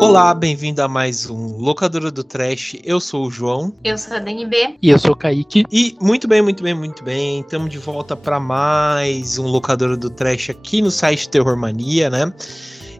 Olá, bem-vindo a mais um Locadora do Trash. Eu sou o João. Eu sou a DNB. E eu sou o Kaique. E muito bem, muito bem, muito bem. Estamos de volta para mais um Locadora do Trash aqui no site Terror Mania, né?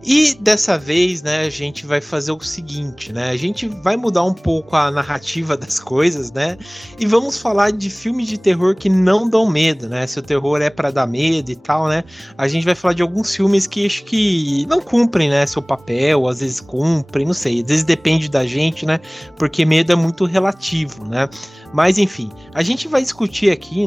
E dessa vez, né, a gente vai fazer o seguinte, né? A gente vai mudar um pouco a narrativa das coisas, né? E vamos falar de filmes de terror que não dão medo, né? Se o terror é para dar medo e tal, né? A gente vai falar de alguns filmes que acho que não cumprem, né, seu papel, às vezes cumprem, não sei, às vezes depende da gente, né? Porque medo é muito relativo, né? Mas enfim, a gente vai discutir aqui,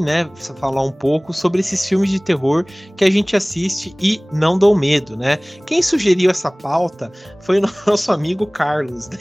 né, falar um pouco sobre esses filmes de terror que a gente assiste e não dão medo, né? Quem sugeriu essa pauta foi o nosso amigo Carlos. Né?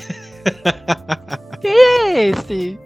Quem é esse?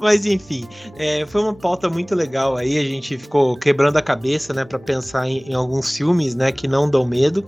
Mas enfim, é, foi uma pauta muito legal aí. A gente ficou quebrando a cabeça, né, para pensar em, em, alguns filmes, né, que não dão medo.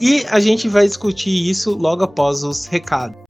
E a gente vai discutir isso logo após os recados.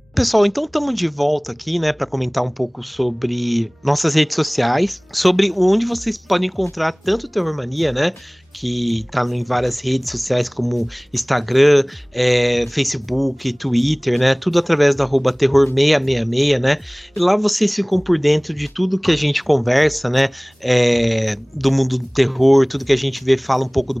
Pessoal, então estamos de volta aqui, né, para comentar um pouco sobre nossas redes sociais, sobre onde vocês podem encontrar tanto Terror Mania, né, que tá em várias redes sociais como Instagram, é, Facebook, Twitter, né? Tudo através da arroba terror666, né? E lá vocês ficam por dentro de tudo que a gente conversa, né? É, do mundo do terror, tudo que a gente vê, fala um pouco do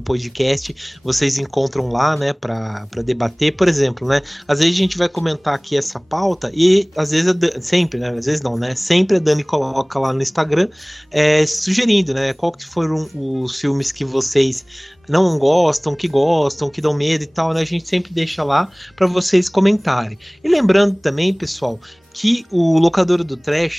podcast, vocês encontram lá, né? Pra debater, por exemplo, né? Às vezes a gente vai comentar aqui essa pauta e às vezes, sempre, né? Às vezes não, né? Sempre a Dani coloca lá no Instagram é, sugerindo, né? Qual que foram os filmes que vocês vocês não gostam, que gostam, que dão medo e tal, né? A gente sempre deixa lá para vocês comentarem. E lembrando também, pessoal, que o Locadora do Trash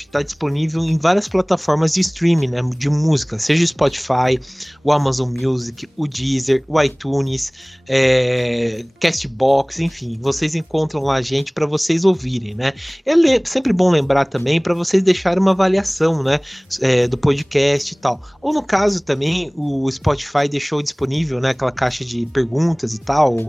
está disponível em várias plataformas de streaming, né, de música, seja o Spotify, o Amazon Music, o Deezer, o iTunes, é, Castbox, enfim, vocês encontram lá a gente para vocês ouvirem, né? É sempre bom lembrar também para vocês deixarem uma avaliação, né, é, do podcast e tal. Ou no caso também o Spotify deixou disponível, né, aquela caixa de perguntas e tal,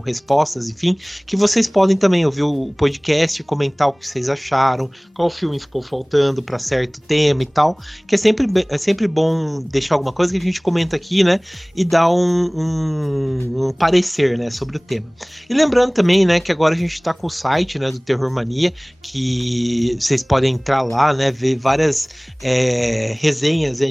respostas, enfim, que vocês podem também ouvir o podcast, comentar o que vocês acharam qual filme ficou faltando para certo tema e tal. Que é sempre, é sempre bom deixar alguma coisa que a gente comenta aqui, né? E dar um, um, um parecer, né? Sobre o tema. E lembrando também, né? Que agora a gente está com o site, né? Do Terror Mania, que vocês podem entrar lá, né? Ver várias é, resenhas né,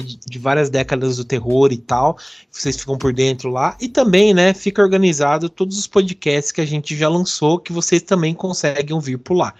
de, de várias décadas do terror e tal. Vocês ficam por dentro lá. E também, né? Fica organizado todos os podcasts que a gente já lançou, que vocês também conseguem ouvir por lá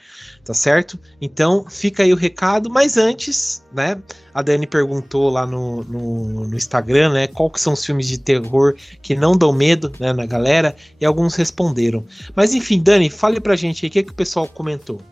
tá certo? Então fica aí o recado, mas antes, né? A Dani perguntou lá no, no, no, Instagram, né? Qual que são os filmes de terror que não dão medo, né, na galera? E alguns responderam. Mas enfim, Dani, fale pra gente aí o que, que o pessoal comentou.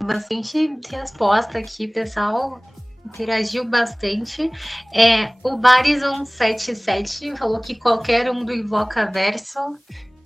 Bastante resposta aqui, pessoal interagiu bastante. É, o Barison77 falou que qualquer um do Invoca Verso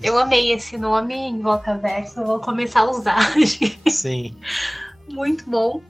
eu amei esse nome, Invoca Verso, vou começar a usar. Sim. Muito bom.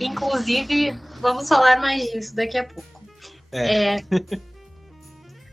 Inclusive, vamos falar mais disso daqui a pouco. É. é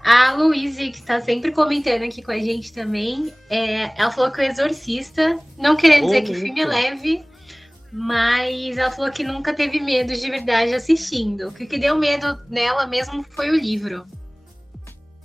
a Luíse, que está sempre comentando aqui com a gente também, é, ela falou que o Exorcista, não querendo dizer que o filme é leve, mas ela falou que nunca teve medo de verdade assistindo. O que deu medo nela mesmo foi o livro.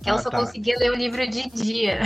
Ela ah, só tá. conseguia ler o livro de dia.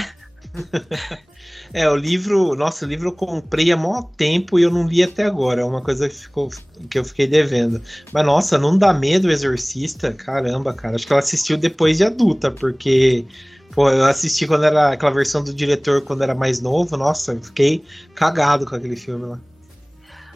é, o livro, nossa, o livro eu comprei há maior tempo e eu não li até agora. É uma coisa que, ficou, que eu fiquei devendo. Mas nossa, não dá medo o Exorcista? Caramba, cara. Acho que ela assistiu depois de adulta, porque Pô, eu assisti quando era aquela versão do diretor quando era mais novo, nossa, eu fiquei cagado com aquele filme lá.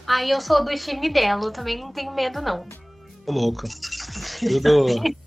Aí eu sou do time dela, eu também não tenho medo, não. Tô louco. Tudo.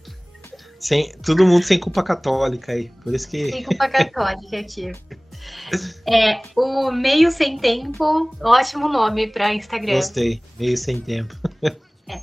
Sem, todo mundo sem culpa católica aí. Por isso que. Sem culpa católica aqui. É, o Meio Sem Tempo, ótimo nome para Instagram. Gostei, Meio Sem Tempo. É.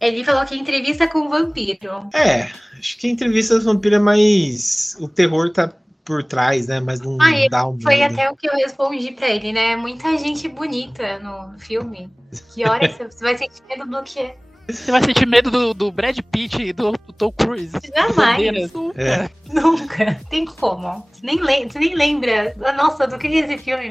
Ele falou que entrevista com o vampiro. É, acho que entrevista com vampiro é mais. O terror tá por trás, né? Mas não ah, dá um. Foi medo. até o que eu respondi pra ele, né? Muita gente bonita no filme. Que hora você vai sentir medo do quê? Você vai sentir medo do, do Brad Pitt e do, do Tom Cruise. Jamais. É. Nunca. Tem como. Você nem, lem você nem lembra. Nossa, do que é esse filme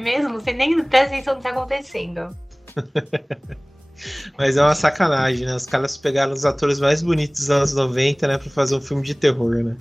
mesmo? Você nem presta atenção no que tá acontecendo. Mas é uma sacanagem, né? Os caras pegaram os atores mais bonitos dos anos 90, né? Pra fazer um filme de terror, né?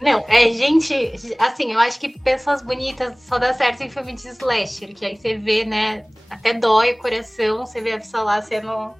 Não, é gente. Assim, eu acho que pessoas bonitas só dá certo em filme de slasher, que aí você vê, né? Até dói o coração, você vê a pessoa lá sendo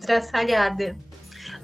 traçalhada.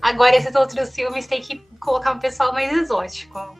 Agora, esses outros filmes tem que colocar um pessoal mais exótico.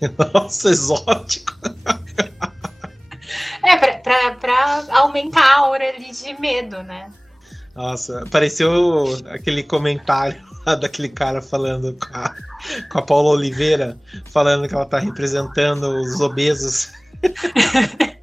Nossa, exótico. É, pra, pra, pra aumentar a aura ali de medo, né? Nossa, apareceu aquele comentário daquele cara falando com a, com a Paula Oliveira, falando que ela tá representando os obesos.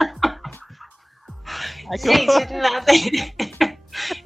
Gente, nada,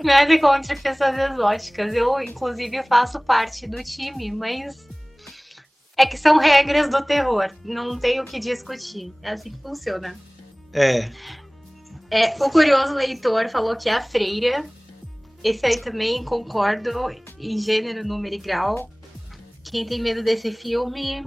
nada contra pessoas exóticas. Eu, inclusive, faço parte do time, mas é que são regras do terror. Não tem o que discutir. É assim que funciona. É. é o curioso leitor falou que é a freira esse aí também concordo em gênero, número e grau. Quem tem medo desse filme,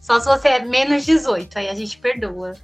só se você é menos 18, aí a gente perdoa.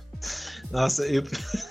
Nossa, eu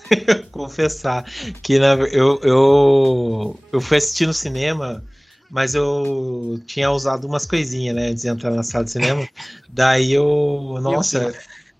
confessar que na, eu, eu, eu fui assistir no cinema, mas eu tinha usado umas coisinhas, né, antes de entrar na sala de cinema. Daí eu, nossa,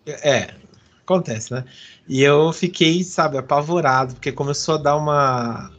é, acontece, né? E eu fiquei, sabe, apavorado, porque começou a dar uma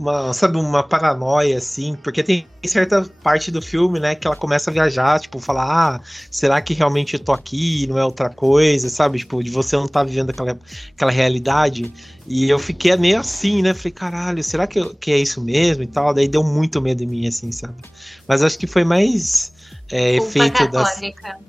uma, sabe, uma paranoia, assim, porque tem certa parte do filme, né, que ela começa a viajar, tipo, falar, ah, será que realmente eu tô aqui, não é outra coisa, sabe, tipo, de você não tá vivendo aquela, aquela realidade, e eu fiquei meio assim, né, falei, caralho, será que, eu, que é isso mesmo e tal, daí deu muito medo em mim, assim, sabe, mas acho que foi mais é, efeito das...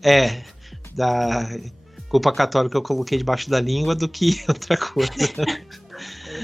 É, da culpa católica que eu coloquei debaixo da língua do que outra coisa.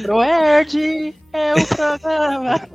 Proerd é o programa.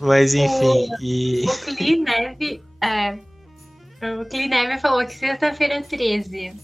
Mas enfim. O, e... o Cli Neve. É, o Cli Neve falou que sexta-feira 13.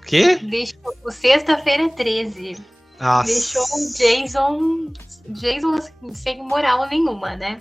O quê? Deixou, o sexta-feira 13. Nossa. Deixou o Jason. Jason sem moral nenhuma, né?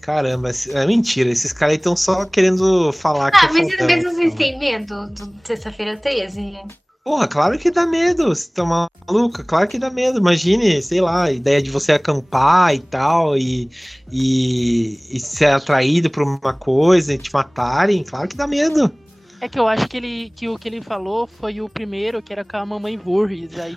Caramba, é mentira. Esses caras aí estão só querendo falar ah, que. Ah, mas é mesmo vocês têm medo do sexta-feira 13? Porra, claro que dá medo. Você tá maluca? Claro que dá medo. Imagine, sei lá, a ideia de você acampar e tal, e, e, e ser atraído por uma coisa e te matarem. Claro que dá medo. É que eu acho que, ele, que o que ele falou foi o primeiro, que era com a mamãe Voorhees. Aí,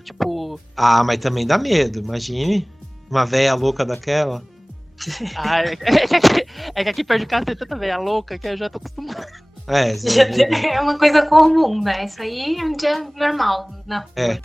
tipo. Ah, mas também dá medo. Imagine. Uma velha louca daquela. Ah, é, é, que aqui, é que aqui perto de casa tem tanta velha louca que eu já tô acostumado. É, é uma coisa comum, né? Isso aí é um dia normal na É.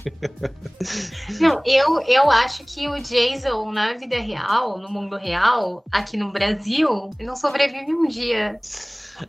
Não, eu, eu acho que o Jason, na vida real, no mundo real, aqui no Brasil, ele não sobrevive um dia.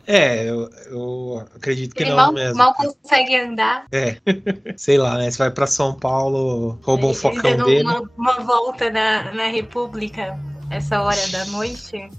É, eu, eu acredito que ele não mal, mesmo. mal consegue andar. É, sei lá, né? Você vai pra São Paulo, rouba um focão dele. Uma, uma volta na, na República, essa hora da noite.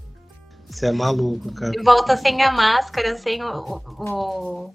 Você é maluco, cara. Volta sem a máscara, sem o. o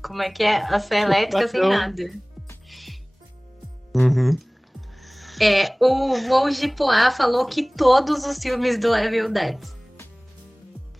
como é que é? A fé elétrica, sem nada. Uhum. É, o Poá falou que todos os filmes do Evil Dead.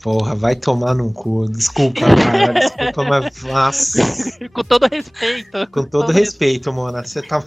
Porra, vai tomar no cu. Desculpa, cara. Desculpa, mas. Nossa. Com todo respeito. Com todo, todo respeito, Mona. Você tá.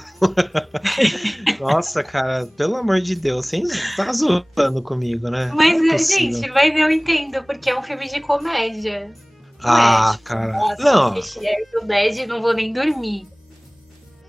Nossa, cara, pelo amor de Deus, você tá zoando comigo, né? Mas, é gente, mas eu entendo, porque é um filme de comédia. Ah, é, cara. Nossa, não. Evil Dead, não vou nem dormir.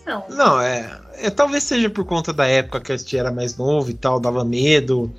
Não. Não, é, é. Talvez seja por conta da época que eu era mais novo e tal, dava medo.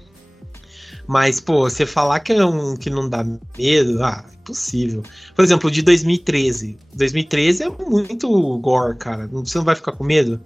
Mas, pô, você falar que, é um, que não dá medo, ah, é impossível. Por exemplo, de 2013. 2013 é muito gore, cara. Você não vai ficar com medo?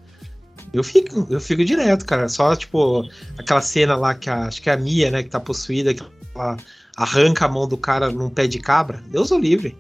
Eu fico, eu fico direto, cara. Só, tipo, aquela cena lá que a, acho que é a Mia, né, que tá possuída, que ela arranca a mão do cara num pé de cabra. Deus o livre.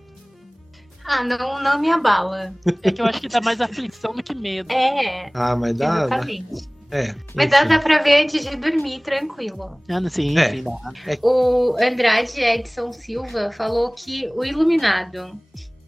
Ah, não, não me abala. É que eu acho que dá mais aflição do que medo. É. Ah, mas dá. Exatamente. Dá. É, Mas dá, dá pra ver antes de dormir tranquilo. Ah, sim, é. sim, é. O Andrade Edson Silva falou que o Iluminado.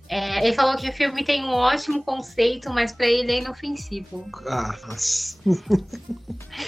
É, ele falou que o filme tem um ótimo conceito, mas pra ele é inofensivo. Ah, nossa.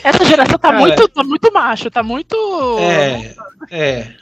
Essa geração tá, muito, tá muito macho, tá muito. É, é.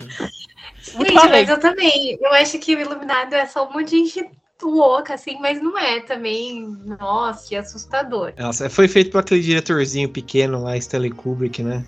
Muito Gente, mas eu também. Eu acho que o Iluminado é só um monte de gente louca, assim, mas não é também. Nossa, que assustador. Nossa, foi feito por aquele diretorzinho pequeno lá, Stanley Kubrick, né?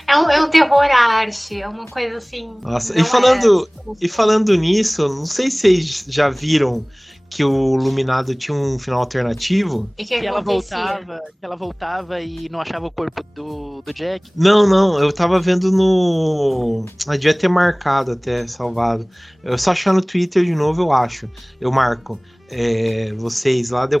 é, um, é um terror arte, é uma coisa assim. Nossa, e falando, é... e falando nisso, não sei se vocês já viram que o Luminado tinha um final alternativo. E que, que ela voltava, que ela voltava e não achava o corpo do, do Jack? Não, não, eu tava vendo no. Eu devia ter marcado até, salvado. Eu só achar no Twitter de novo, eu acho. Eu marco. É, vocês lá, eu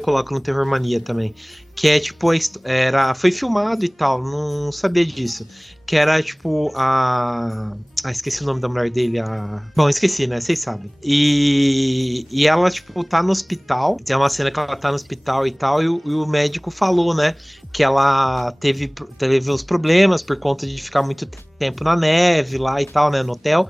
coloco no Terror Mania também. Que é tipo, era, foi filmado e tal, não sabia disso que era tipo a. Ah, esqueci o nome da mulher dele. A... Bom, esqueci, né? Vocês sabem. E... e ela, tipo, tá no hospital. Tem uma cena que ela tá no hospital e tal. E o, e o médico falou, né? Que ela teve, teve uns problemas por conta de ficar muito tempo na neve lá e tal, né? No hotel.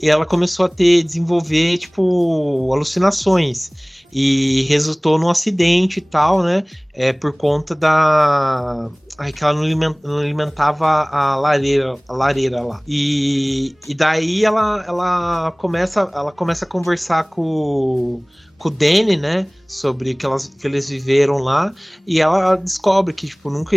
E ela começou a ter, desenvolver, tipo, alucinações e resultou num acidente e tal, né? É por conta da Aí que ela não alimentava a lareira, a lareira lá. E, e daí ela, ela, começa, ela começa a conversar com, com o Danny, né? Sobre que, elas, que eles viveram lá. E ela descobre que, tipo, nunca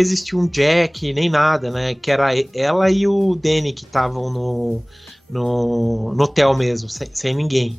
existiu um Jack, nem nada, né? Que era ela e o Danny que estavam no, no, no hotel mesmo, sem, sem ninguém.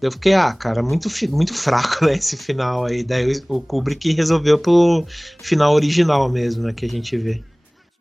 Eu fiquei, ah, cara, muito, muito fraco, né, esse final aí. Daí o Kubrick resolveu pro final original mesmo, né, que a gente vê.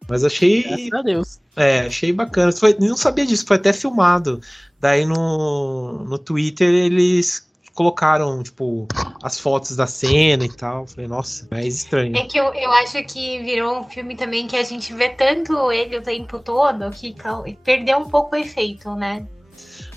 Mas achei. Graças a Deus. É, achei bacana. Foi, não sabia disso, foi até filmado. Daí no, no Twitter eles colocaram, tipo, as fotos da cena e tal. Falei, nossa, mais estranho. É que eu, eu acho que virou um filme também que a gente vê tanto ele o tempo todo que perdeu um pouco o efeito, né?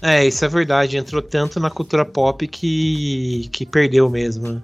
É, isso é verdade. Entrou tanto na cultura pop que, que perdeu mesmo. Né?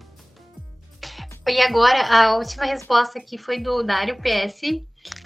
E agora, a última resposta aqui foi do Dário PS,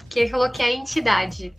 que ele falou que é a entidade.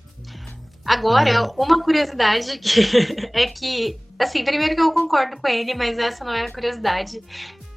Agora, ah. uma curiosidade que é que, assim, primeiro que eu concordo com ele, mas essa não é a curiosidade.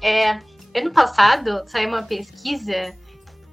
É, ano passado saiu uma pesquisa,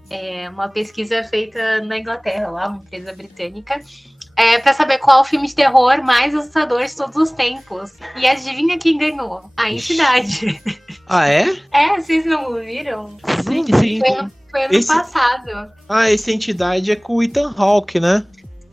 é, uma pesquisa feita na Inglaterra, lá, uma empresa britânica, é, pra saber qual o filme de terror mais assustador de todos os tempos. E adivinha quem ganhou? A entidade. Ah, é? É, vocês não viram? Sim, sim. Foi, foi ano esse... passado. Ah, essa entidade é com o Ethan Hawke, né?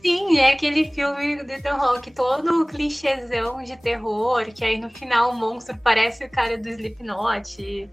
Sim, é aquele filme do Ethan Hawke, todo clichêzão de terror, que aí no final o monstro parece o cara do Slipknot.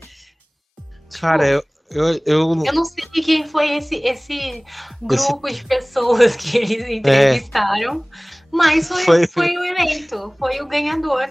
Cara, eu, eu, eu... eu não sei quem foi esse, esse grupo esse... de pessoas que eles é. entrevistaram, é. mas foi, foi... foi o eleito, foi o ganhador.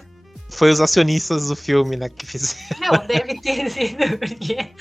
Foi os acionistas do filme, né, que fizeram. Não, deve ter sido, porque.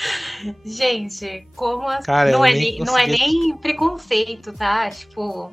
Gente, como. As... Cara, não, é nem, não é nem preconceito, tá? Tipo.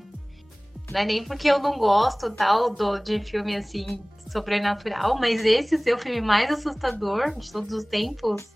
Não é nem porque eu não gosto tal do, de filme assim sobrenatural, mas esse seu filme mais assustador de todos os tempos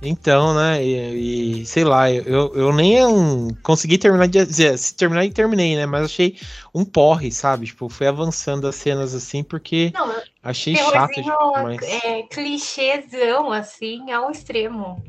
então, né? E, e, sei lá, eu, eu nem consegui terminar de dizer, se terminar e terminei, né? Mas achei um porre, sabe? Tipo, fui avançando as cenas assim porque Não, achei chato demais. É clichêzão, assim, ao extremo.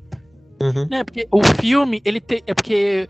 Uhum. É, porque o filme, ele tem. É porque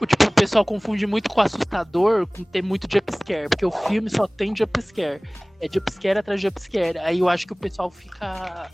o, tipo, o pessoal confunde muito com assustador com ter muito jumpscare, porque o filme só tem jumpscare. É jumpscare atrás de jumpscare. Aí eu acho que o pessoal fica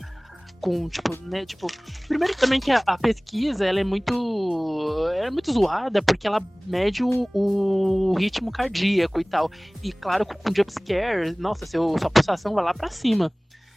com, tipo, né, tipo, primeiro também que a, a, pesquisa, ela é muito, é muito zoada, porque ela mede o, o ritmo cardíaco e tal, e claro, com, com jumpscare, nossa, seu, sua pulsação vai lá pra cima,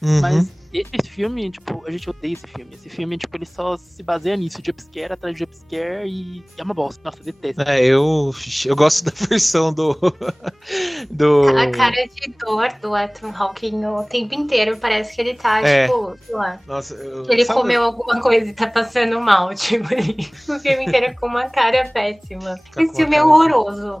Uhum. Mas esse filme, tipo, a gente odeia esse filme. Esse filme, tipo, ele só se baseia nisso, jumpscare atrás de jumpscare e é uma bosta. Nossa, eu detesto. É, eu, eu gosto da versão do. do... A cara de dor do Ethan Hawking o tempo inteiro. Parece que ele tá, é. tipo, sei lá. Nossa, eu... Que ele Sabe... comeu alguma coisa e tá passando mal, tipo, o filme inteiro com uma cara péssima. Tá esse filme é horroroso.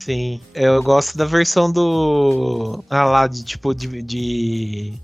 Sim, eu gosto da versão do. Ah, lá, de tipo, de... de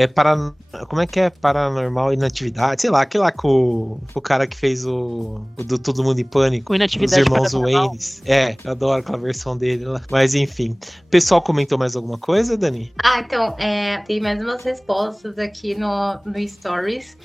é para. Como é que é? Paranormal Inatividade? Sei lá, aquele lá com, o cara que fez o, o do Todo Mundo em Pânico. O Inatividade. Os irmãos Waynes. É, eu adoro aquela versão dele lá. Mas enfim. O pessoal comentou mais alguma coisa, Dani? Ah, então, é, tem mais umas respostas aqui no, no Stories.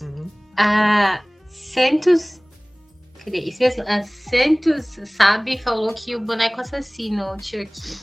Uhum. A Santos. Cadê? Isso mesmo? A Santos Sabe falou que o boneco assassino, o Chucky.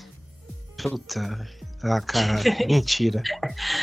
Puta. Ah, cara, mentira.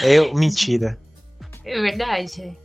É mentira. É verdade.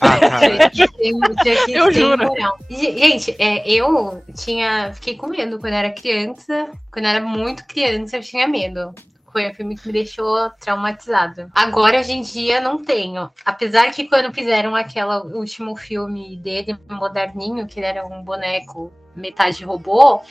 Ah, tá. eu juro. Gente, é, eu tinha. Fiquei com medo quando era criança. Quando era muito criança, eu tinha medo. Foi um filme que me deixou traumatizado. Agora, hoje em dia, não tenho. Apesar que quando fizeram aquele último filme dele, moderninho, que ele era um boneco metade robô,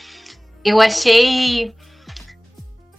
eu achei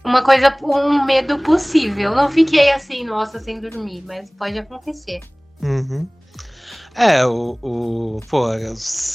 uma coisa, um medo possível. Não fiquei assim, nossa, sem dormir, mas pode acontecer. Uhum. É, o, o.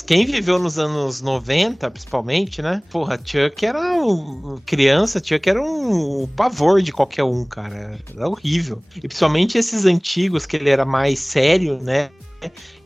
Quem viveu nos anos 90, principalmente, né? Porra, Chuck era um, criança, Chuck era um, um pavor de qualquer um, cara. Era horrível. E principalmente esses antigos, que ele era mais sério, né?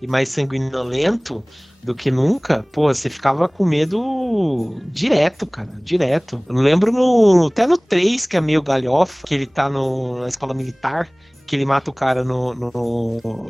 E mais sanguinolento do que nunca, pô, você ficava com medo direto, cara, direto. Eu lembro no, até no 3, que é meio galhofa, que ele tá no, na escola militar, que ele mata o cara no, no,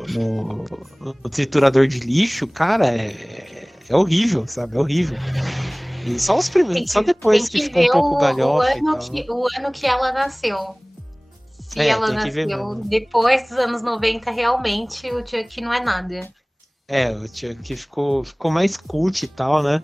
no, no triturador de lixo, cara, é, é horrível, sabe? É horrível. E só os primeiros, só depois que, que ficou um pouco o, galhofa. O ano, que, o ano que ela nasceu. Se é, ela nasceu depois dos anos 90, realmente o Chuck não é nada. É, o Chuck ficou, ficou mais cult e tal, né?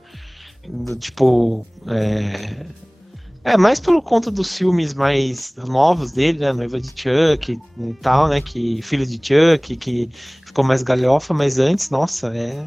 Do, tipo, é, é, mais pelo conta dos filmes mais novos dele, né? Noiva de Chuck e tal, né? Que filho de Chuck, que ficou mais galhofa, mas antes, nossa, é.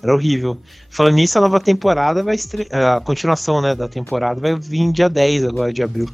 Era horrível. Falando nisso, a nova temporada vai. A continuação, né, da temporada vai vir dia 10 agora de abril.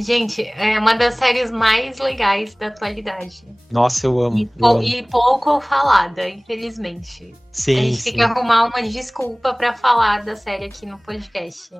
Gente, é uma das séries mais legais da atualidade. Nossa, eu amo. E, eu amo. e pouco falada, infelizmente. Sim. A gente sim. tem que arrumar uma desculpa para falar da série aqui no podcast.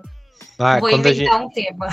Ah, Vou inventar gente... um tema.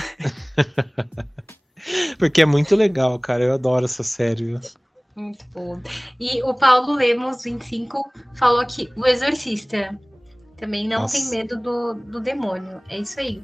Porque é muito legal, cara. Eu adoro essa série. Viu? Muito bom. E o Paulo Lemos, 25, falou aqui: O Exorcista também não Nossa. tem medo do, do demônio. É isso aí.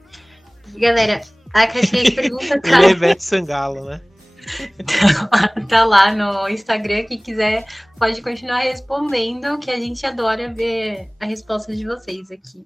Galera, a caixinha de perguntas tá. Ele é Ivete Sangalo, né? tá, lá no Instagram. Quem quiser pode continuar respondendo, que a gente adora ver a resposta de vocês aqui.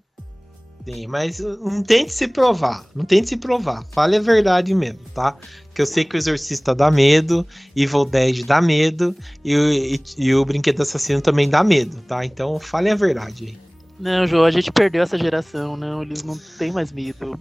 Sim, mas não tente se provar. Não tente se provar. Fale a verdade mesmo, tá? Que eu sei que o Exorcista dá medo, Evil Dead dá medo, e, e, e o Brinquedo Assassino também dá medo, tá? Então fale a verdade aí. Não, João, a gente perdeu essa geração, não. Eles não têm mais medo.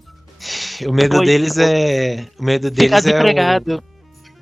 O medo Foi, deles é. O medo deles Ficar é. O...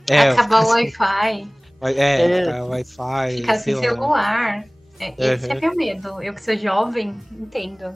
É, Acabar o Wi-Fi. É, é. Wi-Fi. Ficar sem celular. É, esse uhum. é meu medo. Eu que sou jovem, entendo.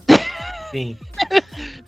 Sim.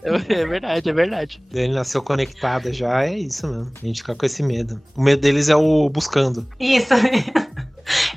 É verdade, é verdade. Ele nasceu conectada já, é isso mesmo. A gente fica com esse medo. O medo deles é o buscando. Isso.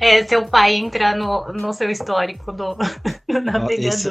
É seu pai entrar no, no seu histórico do, do navegador. Isso,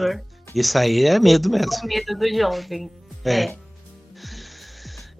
isso aí é medo mesmo. O medo do jovem. É. é.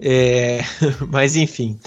É mas enfim.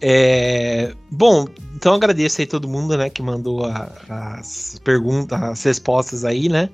É, bom, então agradeço aí todo mundo, né, que mandou a, as perguntas, as respostas aí, né?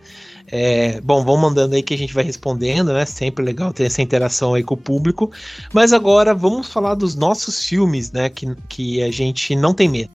É, bom, vão mandando aí que a gente vai respondendo, né? Sempre legal ter essa interação aí com o público. Mas agora vamos falar dos nossos filmes, né? Que, que a gente não tem medo.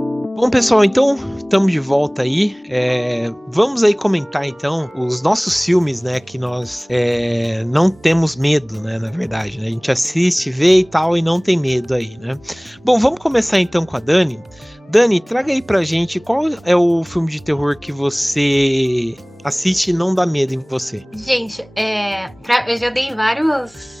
Bom, pessoal, então estamos de volta aí. É, vamos aí comentar então os nossos filmes, né? Que nós é, não temos medo, né? Na verdade, né? A gente assiste, vê e tal e não tem medo aí, né? Bom, vamos começar então com a Dani. Dani, traga aí pra gente qual é o filme de terror que você assiste e não dá medo em você. Gente, é, pra, eu já dei vários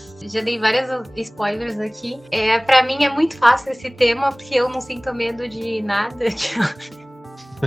já dei vários spoilers aqui. É, para mim é muito fácil esse tema, porque eu não sinto medo de nada.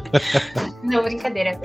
não, brincadeira.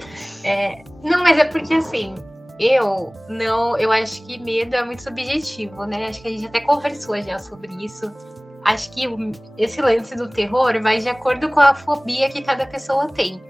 É, não, mas é porque assim, eu não, eu acho que medo é muito subjetivo, né? Acho que a gente até conversou já sobre isso. Acho que esse lance do terror vai de acordo com a fobia que cada pessoa tem.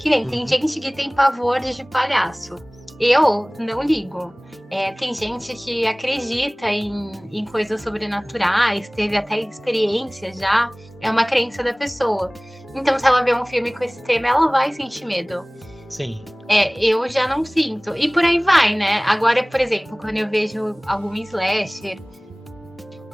Que nem tem uhum. gente que tem pavor de palhaço. Eu não ligo. É, tem gente que acredita em, em coisas sobrenaturais, teve até experiência já, é uma crença da pessoa. Então, se ela vê um filme com esse tema, ela vai sentir medo. Sim. É, eu já não sinto. E por aí vai, né? Agora, por exemplo, quando eu vejo algum slasher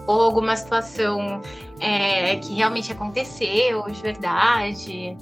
ou alguma situação é, que realmente aconteceu de verdade,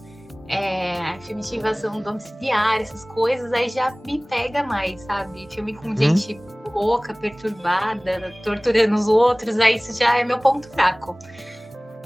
é, filme de invasão domiciliar, essas coisas, aí já me pega mais, sabe? Filme com hum. gente louca, perturbada, torturando os outros, aí isso já é meu ponto fraco.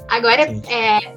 Agora, é,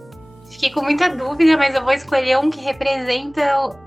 fiquei com muita dúvida, mas eu vou escolher um que representa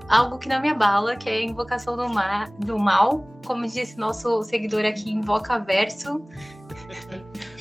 algo que não me abala, que é a invocação do, ma do mal. Como disse nosso seguidor aqui, invoca verso.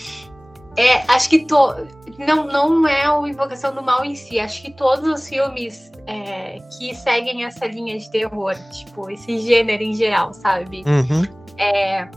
É, acho que to... não, não é o Invocação do Mal em si. Acho que todos os filmes é, que seguem essa linha de terror, tipo, esse gênero em geral, sabe? Uhum. É,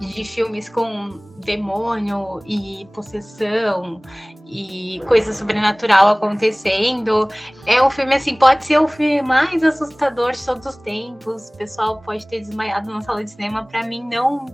de filmes com demônio e possessão e coisa sobrenatural acontecendo. É um filme assim, pode ser o filme mais assustador de todos os tempos. O pessoal pode ter desmaiado na sala de cinema. Para mim, não,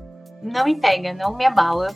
não me pega, não me abala.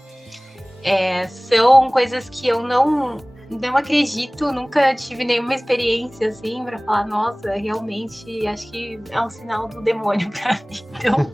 É, são coisas que eu não não acredito, nunca tive nenhuma experiência assim para falar, nossa, realmente acho que é um sinal do demônio para mim. Então,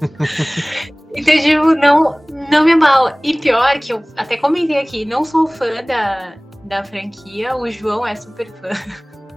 então tipo, não, não me mal. E pior que eu até comentei aqui, não sou fã da, da franquia, o João é super fã.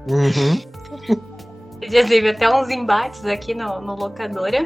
Uhum. Já teve até uns embates aqui no, no locadora.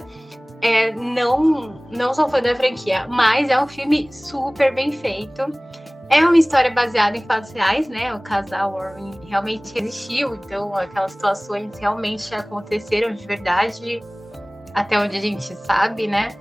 É, não, não sou fã da franquia, mas é um filme super bem feito. É uma história baseada em fatos reais, né? O casal Warren realmente existiu, então aquelas situações realmente aconteceram de verdade, até onde a gente sabe, né?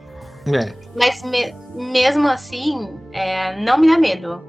É. Mas me, mesmo assim, é, não me dá medo.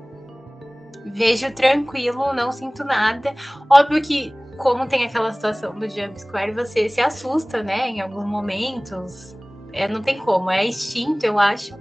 Vejo tranquilo, não sinto nada. Óbvio que, como tem aquela situação do jump square, você se assusta, né? Em alguns momentos é, não tem como, é instinto, eu acho.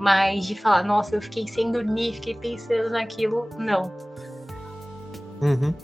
Mas de falar, nossa, eu fiquei sem dormir, fiquei pensando naquilo, não. Uhum.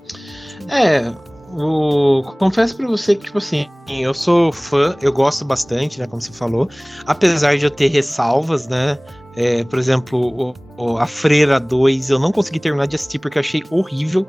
É, o... confesso para você que, tipo assim, eu sou fã, eu gosto bastante, né, como você falou, apesar de eu ter ressalvas, né, é, por exemplo, o, o, a Freira 2 eu não consegui terminar de assistir porque eu achei horrível.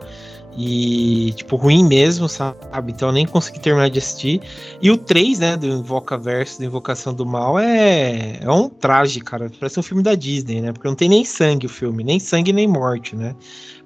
E, tipo, ruim mesmo, sabe? Então eu nem consegui terminar de assistir. E o 3, né, do Invoca Verso, da Invocação do Mal, é, é um traje, cara. Parece um filme da Disney, né? Porque não tem nem sangue o filme, nem sangue nem morte, né?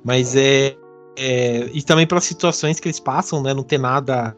Mas é. é e também pelas situações que eles passam, né? Não ter nada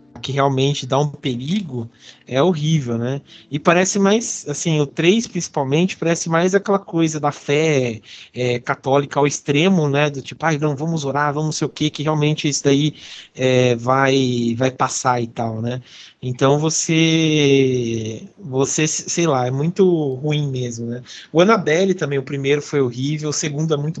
que realmente dá um perigo é horrível, né? E parece mais, assim, o 3 principalmente, parece mais aquela coisa da fé é, católica ao extremo, né? Do tipo, ai, ah, não, vamos orar, vamos sei o que, que realmente isso daí é, vai, vai passar e tal, né? Então você, você, sei lá, é muito ruim mesmo, né? O Annabelle também, o primeiro foi horrível, o segundo é muito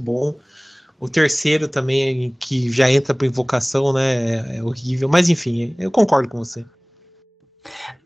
bom. O terceiro também, que já entra para invocação, né? É, horrível. Mas enfim, eu concordo com você.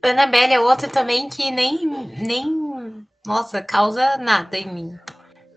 Annabelle é outra também que nem, nem. Nossa, causa nada em mim.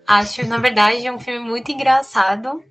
Acho, na verdade, é um filme muito engraçado.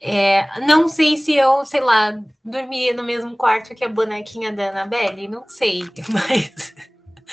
É, não sei se eu, sei lá, dormiria no mesmo quarto que a bonequinha da Annabelle, não sei, mas.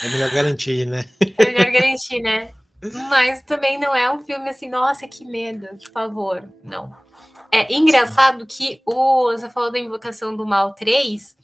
É melhor garantir, né? É melhor garantir, né? Mas também não é um filme assim, nossa, que medo, por favor. Não. É engraçado que o. Você falou da Invocação do Mal 3.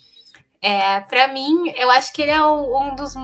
É, para mim, eu acho que ele é um dos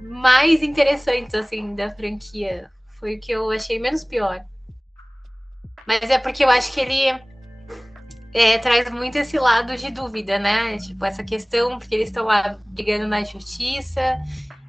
mais interessantes, assim, da franquia. Foi o que eu achei menos pior. Mas é porque eu acho que ele é, traz muito esse lado de dúvida, né? Tipo, essa questão, porque eles estão lá brigando na justiça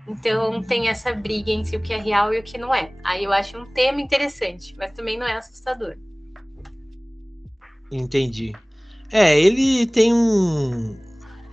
então tem essa briga entre o que é real e o que não é. Aí eu acho um tema interessante, mas também não é assustador. Entendi. É, ele tem um,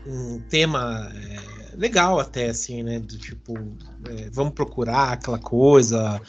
um tema é, legal até, assim, né? Do tipo, é, vamos procurar aquela coisa,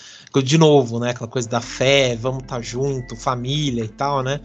de novo, né? Aquela coisa da fé, vamos estar tá junto, família e tal, né?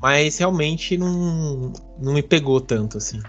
Mas realmente não, não me pegou tanto, assim.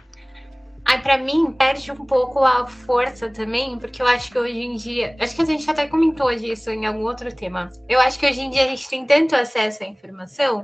Aí, para mim, perde um pouco a força também, porque eu acho que hoje em dia. Acho que a gente até comentou disso em algum outro tema. Eu acho que hoje em dia a gente tem tanto acesso à informação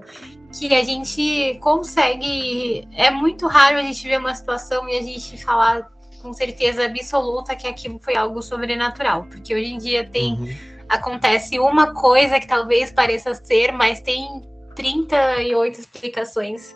que a gente consegue. É muito raro a gente ver uma situação e a gente falar com certeza absoluta que aquilo foi algo sobrenatural. Porque hoje em dia tem. Uhum. Acontece uma coisa que talvez pareça ser, mas tem 38 explicações.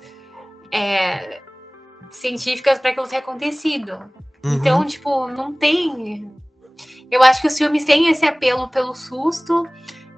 É, científicas para aquilo ter acontecido. Uhum. Então, tipo, não tem. Eu acho que os filmes têm esse apelo pelo susto.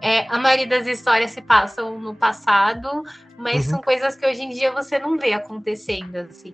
É, a maioria das histórias se passam no passado, mas uhum. são coisas que hoje em dia você não vê acontecendo, assim.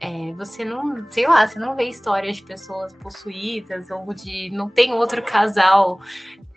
é, você não, sei lá, você não vê histórias de pessoas possuídas ou de não tem outro casal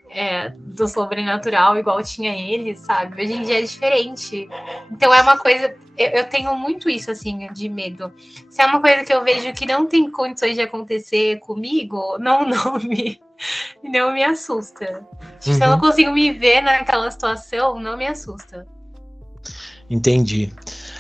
é, do sobrenatural igual tinha ele, sabe? Hoje em dia é diferente. Então é uma coisa. Eu, eu, tenho muito isso, assim, de medo. Se é uma coisa que eu vejo que não tem condições de acontecer comigo, não, não me. Não me assusta. Uhum. Se eu não uhum. consigo me ver naquela situação, não me assusta. Entendi.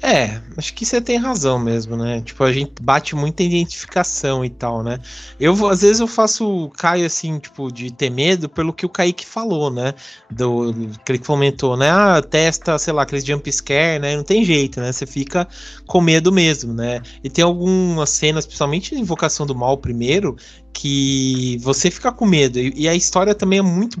É, acho que você tem razão mesmo, né? Tipo, a gente bate muita identificação e tal, né? Eu, às vezes, eu faço Caio, assim, tipo, de ter medo pelo que o Kaique falou, né? Do, que ele comentou, né? Ah, testa, sei lá, aqueles jump scare, né? Não tem jeito, né? Você fica com medo mesmo, né? E tem algumas cenas, principalmente Invocação do Mal primeiro, que você fica com medo. E, a história também é muito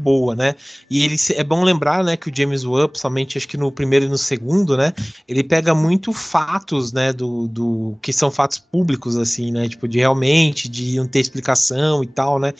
boa, né? E ele é bom lembrar, né, que o James Wan, somente acho que no primeiro e no segundo, né, ele pega muito fatos, né, do, do que são fatos públicos, assim, né, tipo, de realmente, de não ter explicação e tal, né?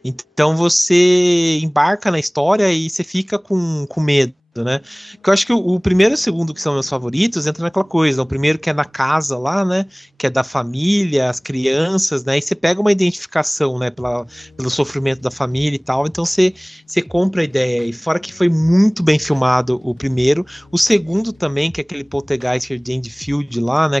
Então você embarca na história e você fica com, com medo né? Que eu acho que o, o, primeiro e o segundo, que são meus favoritos, entra naquela coisa. O primeiro que é na casa lá, né? Que é da família, as crianças, né? E você pega uma identificação, né? Pela, pelo sofrimento da família e tal. Então você, você compra a ideia. E fora que foi muito bem filmado o primeiro. O segundo também, que é aquele poltergeist de Enfield lá, né?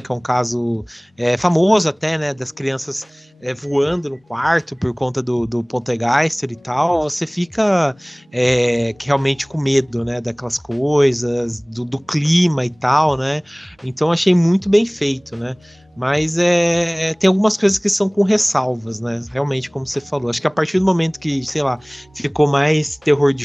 Que é um caso é, famoso até, né? Das crianças é, voando no quarto por conta do, do poltergeister e tal, você fica é, realmente com medo, né, daquelas coisas, do, do, clima e tal, né, então achei muito bem feito, né, mas é, tem algumas coisas que são com ressalvas, né, realmente, como você falou, acho que a partir do momento que, sei lá, ficou mais terror de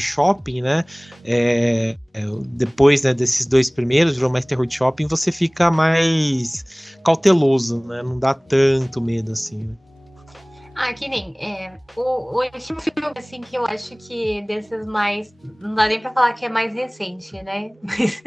shopping, né, é, é depois, né, desses dois primeiros, virou mais terror de shopping, você fica mais cauteloso, né, não dá tanto medo assim, né. Ah, que nem. É, o, o último filme, assim, que eu acho que desses mais. Não dá nem pra falar que é mais recente, né? Mas.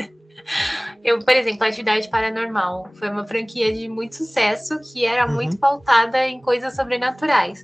Eu, por exemplo, Atividade Paranormal foi uma franquia de muito sucesso que era uhum. muito pautada em coisas sobrenaturais.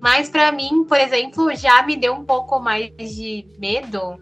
Mas para mim, por exemplo, já me deu um pouco mais de medo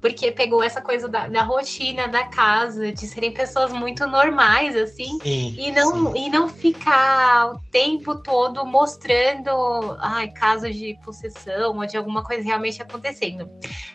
porque pegou essa coisa da, da, rotina da casa, de serem pessoas muito normais, assim, sim, e, não, sim. e não ficar o tempo todo mostrando ai, casos de possessão ou de alguma coisa realmente acontecendo.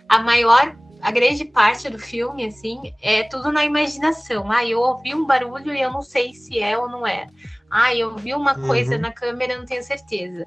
A maior a grande parte do filme, assim, é tudo na imaginação. Ah, eu ouvi um barulho e eu não sei se é ou não é. Ah, eu vi uma coisa uhum. na câmera, não tenho certeza.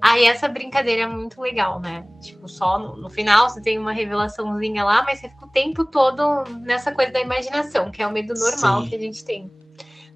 Aí essa brincadeira é muito legal, né? Tipo, só no, no, final você tem uma revelaçãozinha lá, mas você fica o tempo todo nessa coisa da imaginação, que é o medo normal Sim. que a gente tem.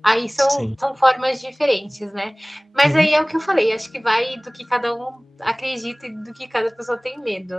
Aí são, são formas diferentes, né? Mas uhum. aí é o que eu falei, acho que vai do que cada um acredita e do que cada pessoa tem medo.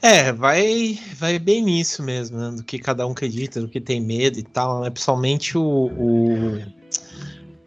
É, vai, vai bem nisso mesmo, né? Do que cada um acredita, do que tem medo e tal, né? Principalmente o, o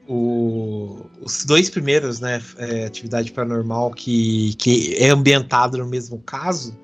o, os dois primeiros, né, é, atividade paranormal que, que é ambientado no mesmo caso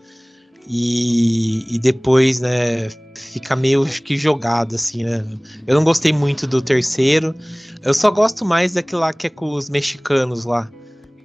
e, e depois, né, fica meio que jogado assim, né? Eu não gostei muito do terceiro. Eu só gosto mais daquele lá que é com os mexicanos lá,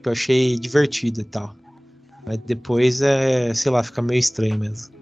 que eu achei divertido e tal. Mas depois é, sei lá, fica meio estranho mesmo.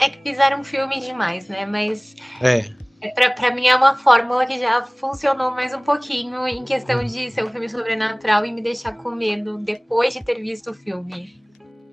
É que fizeram um filme demais, né? Mas é. É, para mim é uma fórmula que já funcionou mais um pouquinho em questão de ser um filme sobrenatural e me deixar com medo depois de ter visto o filme.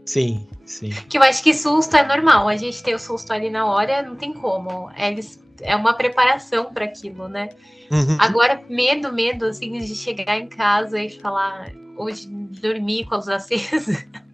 Sim, sim. Que eu acho que susto é normal. A gente ter o susto ali na hora não tem como. Eles, é uma preparação para aquilo, né? Uhum. Agora, medo, medo, assim, de chegar em casa e falar, ou de dormir com a luz acesa.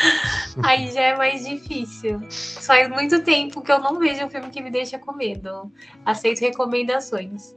Aí já é mais difícil. Faz muito tempo que eu não vejo um filme que me deixa com medo. Aceito recomendações.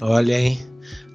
Olha, hein?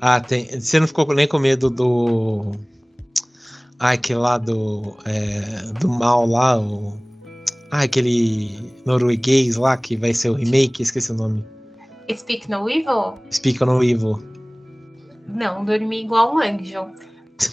Ah, tem... você não ficou nem com medo do. Ah, aquele lá do. É... Do mal lá, o. Ah, aquele norueguês lá que vai ser o remake, esqueci o nome. Speak No Evil? Speak No Evil. Não, dormi igual um anjo.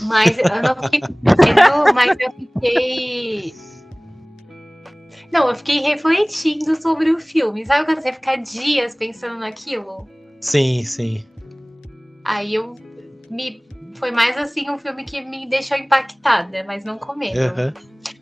Mas eu não fiquei mas eu fiquei. Não, eu fiquei refletindo sobre o filme. Sabe quando você fica dias pensando naquilo? Sim, sim. Aí eu me. Foi mais assim um filme que me deixou impactada, mas não com medo. Uhum.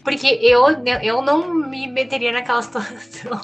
Porque eu, eu não me meteria naquela situação.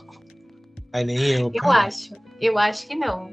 Aí nem eu. Eu acho. Eu acho que não.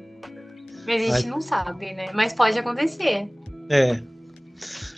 Mas a gente não sabe, né? Mas pode acontecer. É.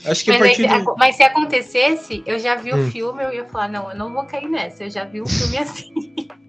Acho que mas, a partir do... mas se acontecesse, eu já vi hum. o filme, eu ia falar, não, eu não vou cair nessa, eu já vi o filme assim.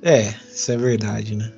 É, isso é verdade, né?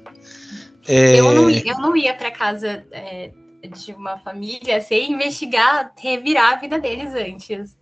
É... Eu, não, eu não ia para casa é, de uma família sem investigar, revirar a vida deles antes.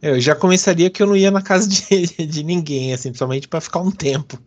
Eu já começaria que eu não ia na casa de, de ninguém, assim, principalmente para ficar um tempo.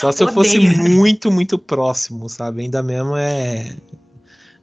Só se eu fosse muito, muito próximo, sabe? Ainda mesmo é.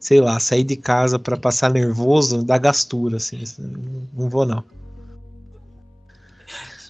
Sei lá, sair de casa para passar nervoso dá gastura, assim. Não vou, não.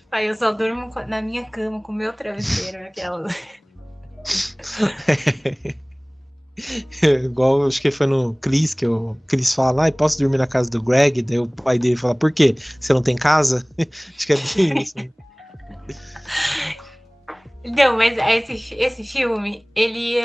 Pai, eu só durmo na minha cama com o meu travesseiro, aquela. Igual acho que foi no Chris que o Chris fala, ah, posso dormir na casa do Greg? Daí o pai dele fala, por quê? Você não tem casa? acho que é bem isso. Né? Não, mas esse, esse filme, ele.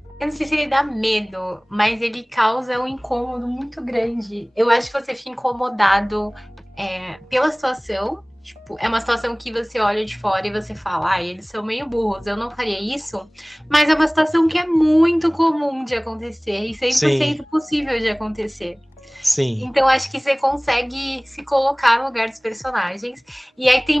Eu não sei se ele dá medo, mas ele causa um incômodo muito grande. Eu acho que você fica incomodado é, pela situação, Tipo, é uma situação que você olha de fora e você fala, ah, eles são meio burros, eu não faria isso. Mas é uma situação que é muito comum de acontecer e 100% Sim. possível de acontecer. Sim. Então acho que você consegue se colocar no lugar dos personagens. E aí tem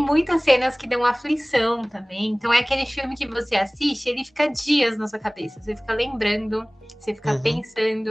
muitas cenas que dão aflição também. Então é aquele filme que você assiste, ele fica dias na sua cabeça. Você fica lembrando, você fica uhum. pensando.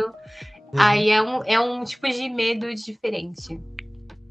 Uhum. Aí é um, é um tipo de medo diferente.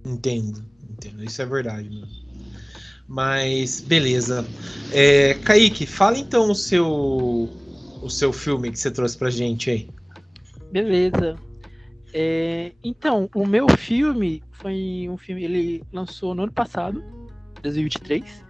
Entendo. Entendo, isso é verdade, mano. Mas, beleza. É, Kaique, fala então o seu, o seu filme que você trouxe pra gente aí. Beleza. É, então, o meu filme foi um filme, ele lançou no ano passado, 2023.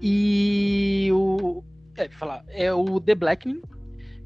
E o. É, falar, é o The Blackening,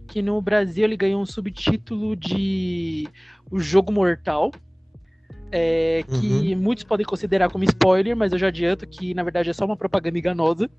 que no Brasil ele ganhou um subtítulo de O Jogo Mortal é, que uhum. muitos podem considerar como spoiler, mas eu já adianto que na verdade é só uma propaganda enganosa,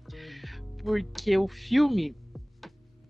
porque o filme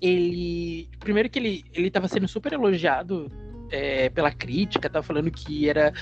ele primeiro que ele ele estava sendo super elogiado é, pela crítica, tava falando que era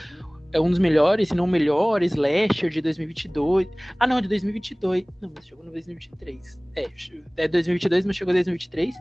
é um dos melhores, se não o melhor, slasher de 2022. Ah, não, de 2022. Não, mas chegou no 2023. É, é 2022, mas chegou em 2023.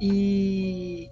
E,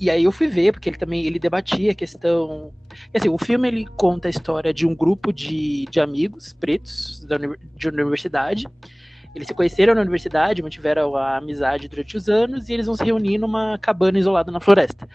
e aí eu fui ver, porque ele também ele debatia a questão. Assim, o filme ele conta a história de um grupo de, de amigos pretos da, de universidade. Eles se conheceram na universidade, mantiveram a amizade durante os anos e eles vão se reunir numa cabana isolada na floresta.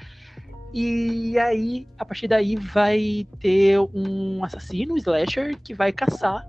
E aí, a partir daí, vai ter um assassino, um slasher, que vai caçar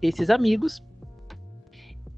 esses amigos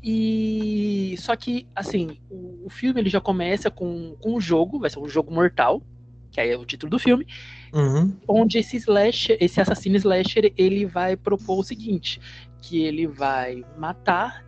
e só que, assim, o, o, filme ele já começa com, com um jogo, vai ser um jogo mortal, que aí é o título do filme, uhum. onde esse slasher, esse assassino slasher, ele vai propor o seguinte, que ele vai matar,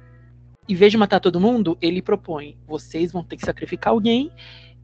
em vez de matar todo mundo, ele propõe, vocês vão ter que sacrificar alguém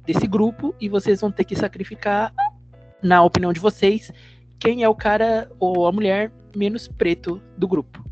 desse grupo e vocês vão ter que sacrificar, na opinião de vocês, quem é o cara ou a mulher menos preto do grupo.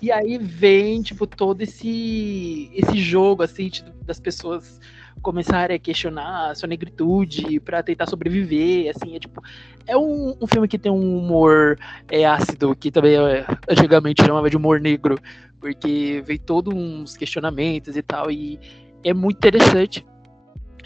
E aí vem, tipo, todo esse, esse jogo, assim, tipo, das pessoas começarem a questionar a sua negritude para tentar sobreviver, assim, é tipo, é um, um filme que tem um humor é, ácido, que também é, antigamente chamava de humor negro, porque vem todos uns questionamentos e tal, e é muito interessante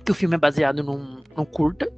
que o filme é baseado num, num curta,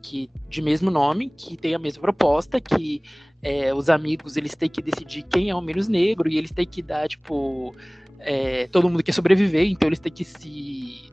que de mesmo nome, que tem a mesma proposta, que é, os amigos eles têm que decidir quem é o menos negro e eles têm que dar, tipo. É, todo mundo quer sobreviver, então eles têm que se.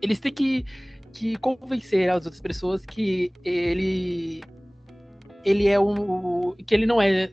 Eles têm que, que convencer as outras pessoas que ele. Ele é o. que ele não é,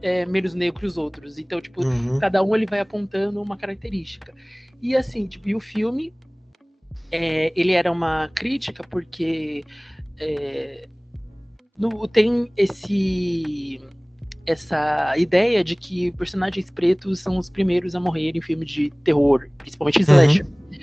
é menos negro que os outros. Então, tipo, uhum. cada um ele vai apontando uma característica. E assim, tipo, e o filme. É, ele era uma crítica porque é, no, tem esse essa ideia de que personagens pretos são os primeiros a morrer em filmes de terror, principalmente slasher. Uhum.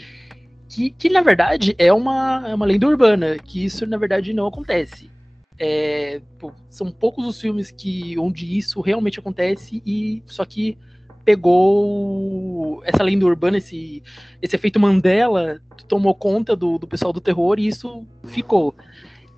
Que, que na verdade é uma, é uma lenda urbana, que isso na verdade não acontece. É, são poucos os filmes que onde isso realmente acontece e só que pegou essa lenda urbana, esse, esse efeito Mandela, tomou conta do, do pessoal do terror e isso ficou.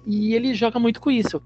E ele joga muito com isso.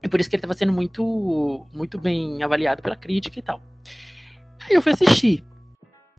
E por isso que ele estava sendo muito, muito bem avaliado pela crítica e tal. Aí eu fui assistir,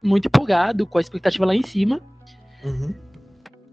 muito empolgado, com a expectativa lá em cima. Uhum.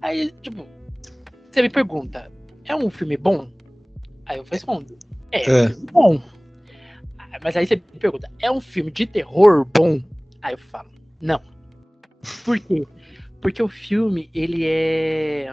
Aí, tipo, você me pergunta, é um filme bom? Aí eu respondo, é, é. Um bom. Mas aí você me pergunta, é um filme de terror bom? Aí eu falo, não. Por quê? Porque o filme, ele é.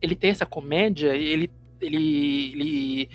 Ele tem essa comédia, ele, ele, ele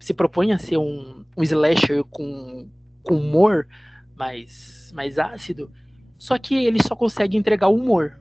se propõe a ser um, um slasher com, com humor mais, mais ácido, só que ele só consegue entregar o humor.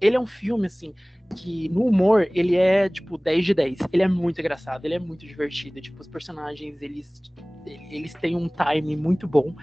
Ele é um filme, assim, que no humor ele é, tipo, 10 de 10. Ele é muito engraçado, ele é muito divertido. Tipo, os personagens, eles, eles têm um time muito bom.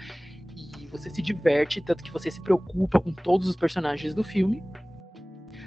E você se diverte, tanto que você se preocupa com todos os personagens do filme.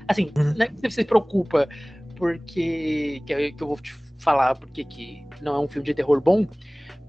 Assim, uhum. não é que você se preocupa porque. Que, que eu vou te falar porque que não é um filme de terror bom,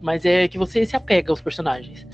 mas é que você se apega aos personagens.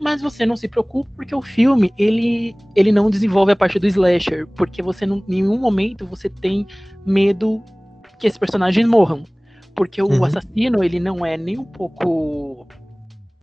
Mas você não se preocupa porque o filme ele, ele não desenvolve a parte do slasher, porque você não, em nenhum momento você tem medo que esses personagens morram, porque uhum. o assassino ele não é nem um pouco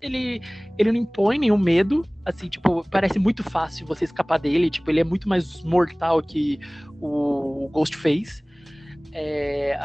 ele, ele não impõe nenhum medo, assim, tipo, parece muito fácil você escapar dele, tipo, ele é muito mais mortal que o Ghostface. É,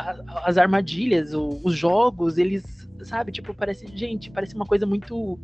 as armadilhas, os jogos, eles, sabe, tipo, parece, gente, parece uma coisa muito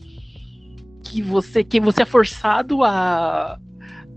que você que você é forçado a,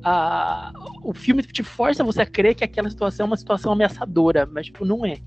a o filme te força você a crer que aquela situação é uma situação ameaçadora, mas tipo não é.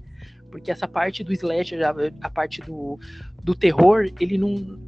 Porque essa parte do slasher, a parte do, do terror, ele não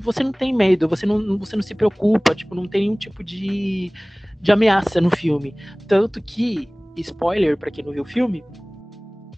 você não tem medo, você não, você não se preocupa, tipo, não tem nenhum tipo de, de ameaça no filme. Tanto que, spoiler para quem não viu o filme,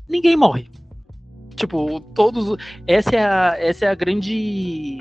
ninguém morre. Tipo, todos. Essa é a, essa é a grande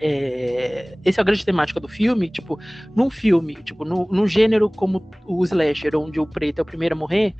é, esse é a grande temática do filme, tipo, num filme, tipo, no, num gênero como o slasher, onde o preto é o primeiro a morrer,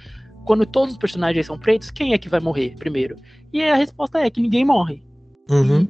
quando todos os personagens são pretos, quem é que vai morrer primeiro? E a resposta é que ninguém morre. Uhum.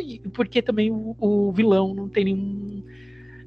E, porque também o, o, vilão não tem nenhum.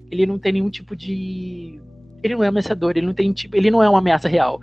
Ele não tem nenhum tipo de. Ele não é ameaçador, ele não tem tipo. Ele não é uma ameaça real.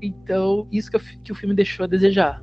Então, isso que, que o filme deixou a desejar.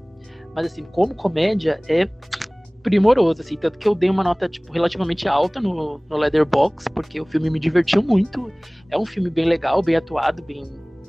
Mas assim, como comédia, é primoroso, assim, tanto que eu dei uma nota, tipo, relativamente alta no, no Leatherbox, porque o filme me divertiu muito. É um filme bem legal, bem atuado, bem,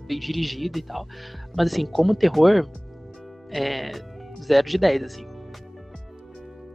bem dirigido e tal. Mas, assim, como terror, é zero de 10, assim.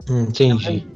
Entendi.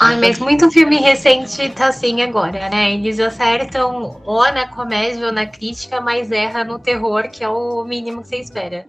Ai, mas muito filme recente tá assim agora, né? Eles acertam ou na comédia ou na crítica, mas erra no terror, que é o mínimo que você espera.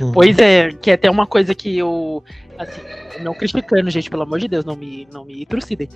Uhum. Pois é, que é até uma coisa que eu. Assim, não criticando, gente, pelo amor de Deus, não me, não me trucidem.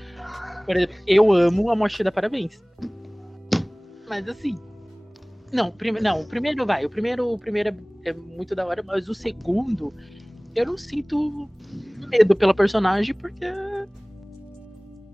Por exemplo, eu amo a morte da parabéns. Mas assim. Não, prime, não, o primeiro vai. O primeiro, o primeiro é, é muito da hora, mas o segundo, eu não sinto medo pela personagem, porque.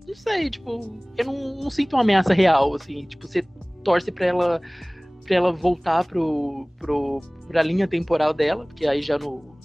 Não sei, tipo, eu não, não sinto uma ameaça real, assim. Tipo, você torce pra ela para ela voltar pro, pro, pra linha temporal dela, porque aí já no,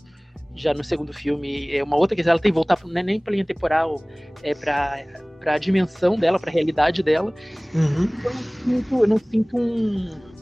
já no segundo filme é uma outra questão, ela tem que voltar pro, não é nem pra linha temporal, é pra, pra dimensão dela, pra realidade dela. Uhum. Eu não sinto, eu não sinto um,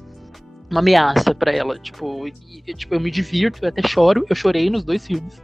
uma ameaça para ela. Tipo, e, tipo, eu me divirto, eu até choro, eu chorei nos dois filmes.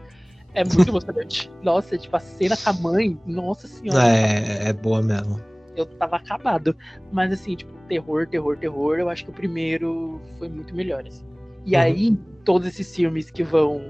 É muito emocionante. nossa, tipo, a cena com a mãe, nossa senhora. É, é boa mesmo eu tava acabado. Mas assim, tipo, terror, terror, terror, eu acho que o primeiro foi muito melhor. Assim. E uhum. aí, todos esses filmes que vão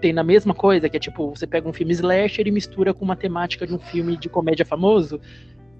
tem na mesma coisa, que é tipo, você pega um filme slasher e mistura com uma temática de um filme de comédia famoso,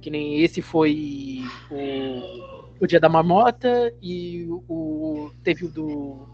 que nem esse foi o, o Dia da Marmota e o teve o do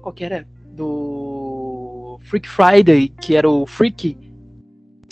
qual que era? Do Freak Friday, que era o Freak.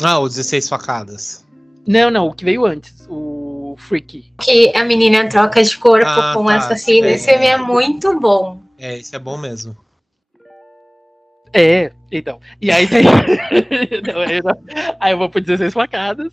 Ah, o 16 facadas. Não, não, o que veio antes, o Freak. Que a menina troca de corpo ah, com o tá, assassino. Esse filme é muito bom. É, esse é bom mesmo. É, então. E aí tem. não, aí, aí, eu vou por 16 facadas.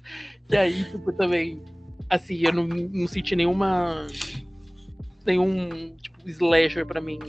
E aí, tipo, também. Assim, eu não, não senti nenhuma. Nenhum, tipo, slasher pra mim.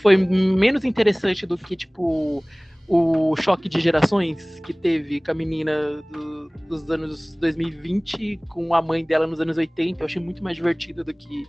Foi menos interessante do que, tipo o choque de gerações que teve com a menina do, dos anos 2020 com a mãe dela nos anos 80. Eu achei muito mais divertido do que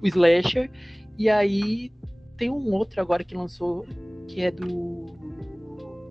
o Slasher. E aí tem um outro agora que lançou que é do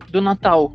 do Natal.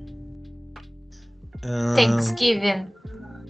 Thanksgiving.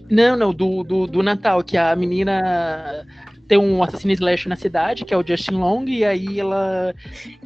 Não, não, do, do, do Natal, que a menina tem um assassino slash na cidade, que é o Justin Long, e aí ela.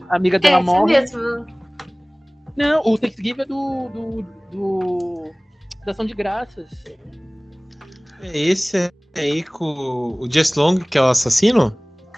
A amiga dela é, morre. mesmo. Não, o Thanksgiving é do. do, do da ação de graças. É esse aí com o Just Long, que é o assassino?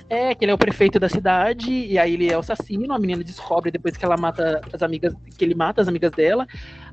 É, que ele é o prefeito da cidade, e aí ele é o assassino, a menina descobre depois que ela mata as amigas, que ele mata as amigas dela,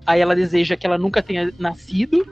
aí ela deseja que ela nunca tenha nascido,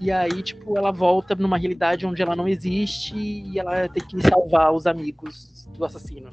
e aí, tipo, ela volta numa realidade onde ela não existe e ela tem que salvar os amigos do assassino.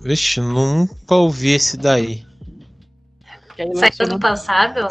Vixe, nunca ouvi esse daí. Saiu ano passado?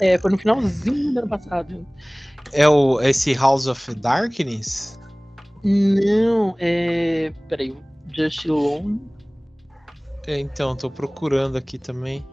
É, foi no finalzinho do ano passado. É o, esse House of Darkness? Não, é. Peraí, Just Long. É, então, tô procurando aqui também.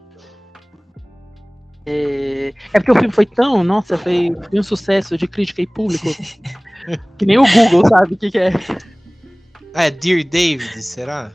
É... é porque o filme foi tão, nossa, foi, foi um sucesso de crítica e público. que nem o Google sabe o que, que é. É, Dear David, será?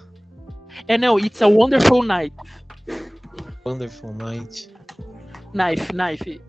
É, não, It's a Wonderful Night. Wonderful Night. Knife, knife.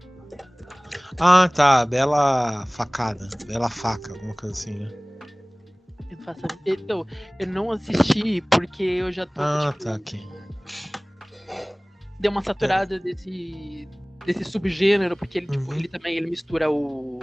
Ah, tá. Bela facada. Bela faca, alguma coisa assim, né? Eu, faço... então, eu não assisti porque eu já tô. Ah, tipo, tá, aqui. Deu uma saturada é. desse, desse subgênero, porque ele, tipo, uhum. tipo, ele também ele mistura o.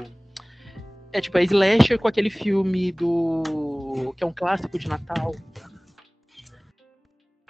É tipo, a Slasher com aquele filme do. que é um clássico de Natal.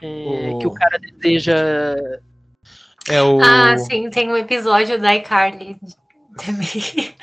É, oh. Que o cara deseja. É o... Ah, sim, tem um episódio da iCarly também.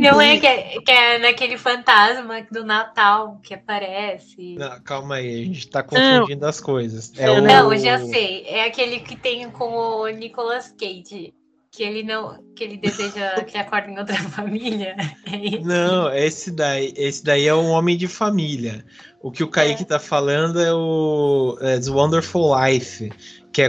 Não é que, é que é naquele fantasma do Natal que aparece. Não, calma aí, a gente tá confundindo não. as coisas. É não, o... não, já sei. É aquele que tem com o Nicolas Cage. Que ele não. Que ele deseja que acorda em outra família. É não, esse daí, esse daí é um homem de família. O que o Kaique é. tá falando é o é, The Wonderful Life, que é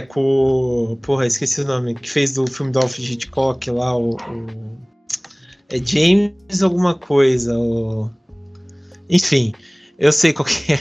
com. Porra, esqueci o nome. Que fez do filme do Alfred Hitchcock lá, o. o é James alguma coisa. O... Enfim, eu sei qual que é.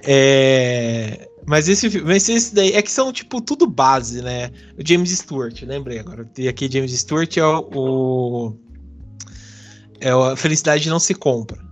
é... Mas esse mas esse daí é que são tipo tudo base, né? O James Stewart, lembrei agora. E aqui James Stewart é o, o é a felicidade não se compra.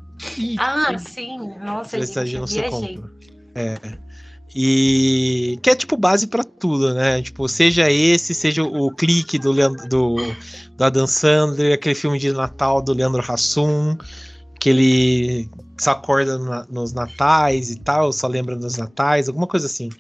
Ah, sim. Nossa, felicidade gente, não se compra. É. E que é tipo base para tudo, né? Tipo, seja esse, seja o clique do, Leandro, do, do Adam Sandler, aquele filme de Natal do Leandro Hassum, que ele só acorda na, nos natais e tal, só lembra dos natais, alguma coisa assim.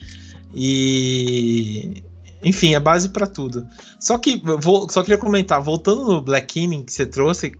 E enfim, é base para tudo. Só que vou, só queria comentar, voltando no Black King que você trouxe,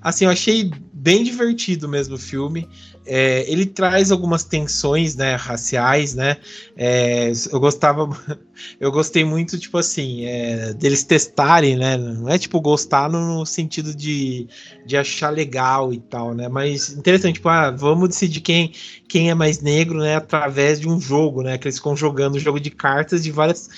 assim, eu achei bem divertido mesmo o filme. É, ele traz algumas tensões, né, raciais, né? É, eu gostava, eu gostei muito, tipo assim, é, deles testarem, né? Não é tipo gostar no sentido de, de achar legal e tal, né? Mas interessante, tipo, ah, vamos decidir quem, quem é mais negro, né? Através de um jogo, né? Que eles ficam jogando um jogo de cartas de várias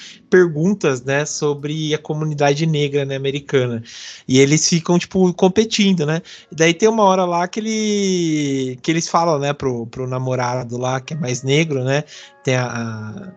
perguntas, né? Sobre a comunidade negra, né? Americana. E eles ficam, tipo, competindo, né? Daí tem uma hora lá que, ele, que eles falam, né, pro, pro namorado lá, que é mais negro, né? Tem a, a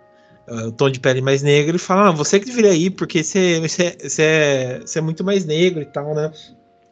o tom de pele mais negro e fala, ah, você que deveria ir, porque você, você, você, é, você é muito mais negro e tal, né?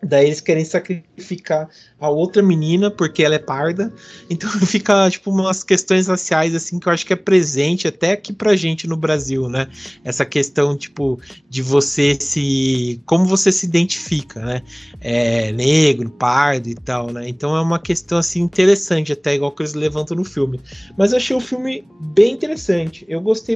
Daí eles querem sacrificar a outra menina porque ela é parda. Então fica, tipo, umas questões raciais, assim, que eu acho que é presente até aqui pra gente no Brasil, né? Essa questão, tipo, de você se. Como você se identifica, né? É, negro, pardo e tal, né? Então é uma questão, assim, interessante, até igual que eles levantam no filme. Mas eu achei o filme bem interessante. Eu gostei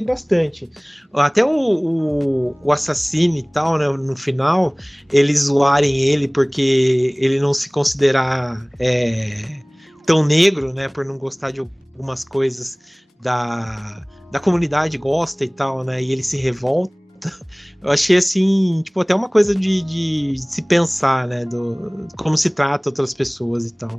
bastante. Até o, o, o assassino e tal, né? No final, eles zoarem ele porque ele não se considerar é, tão negro, né, por não gostar de algumas coisas da, da comunidade gosta e tal, né, e ele se revolta. Eu achei assim, tipo, até uma coisa de, de se pensar, né, do como se trata outras pessoas e tal,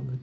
né.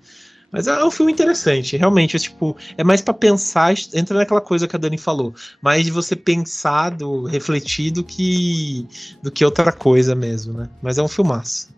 Mas é um filme interessante, realmente, é, tipo, é mais para pensar, entra naquela coisa que a Dani falou, mais de você pensar, do, refletir do que, do que outra coisa mesmo, né? Mas é um filmaço.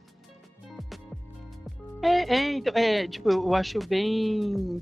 É, é, então, é, tipo, eu acho bem.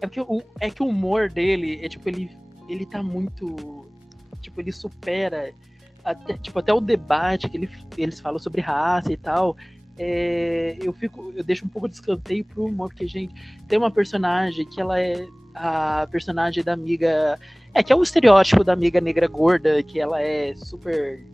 É porque o, é que o humor dele é tipo, ele, ele tá muito. Tipo, ele supera até, tipo, até o debate que ele, eles falam sobre raça e tal. é, eu fico, eu deixo um pouco de escanteio pro humor, porque, gente, tem uma personagem que ela é a personagem da amiga. É, que é o estereótipo da amiga negra gorda, que ela é super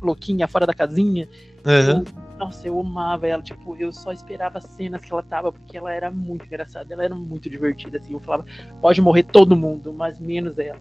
louquinha, fora da casinha. Uhum. Eu, nossa, eu amava ela, tipo, eu só esperava as cenas que ela tava, porque ela era muito engraçada, ela era muito divertida, assim, eu falava, pode morrer todo mundo, mas menos ela.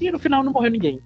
E no final não morreu ninguém.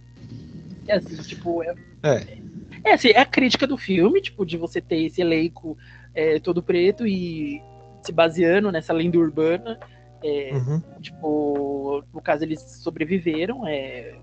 É assim, tipo, é, é. É, assim, é a crítica do filme, tipo, de você ter esse elenco é, todo preto e se baseando nessa lenda urbana. É, uhum. Tipo, no caso eles sobreviveram, é,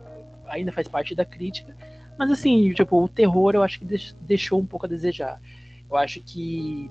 ainda faz parte da crítica. Mas assim, tipo, o terror eu acho que deixou um pouco a desejar. Eu acho que,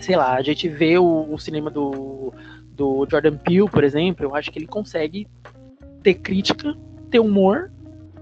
sei lá, a gente vê o, o cinema do, do Jordan Peele, por exemplo, eu acho que ele consegue ter crítica, ter humor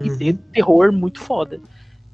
e uhum. ter terror muito foda.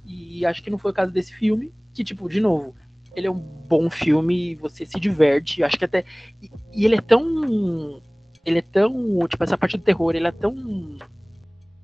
E acho que não foi o caso desse filme, que, tipo, de novo, ele é um bom filme, você se diverte, acho que até. E, e, ele é tão. Ele é tão. Tipo, essa parte do terror, ele é tão.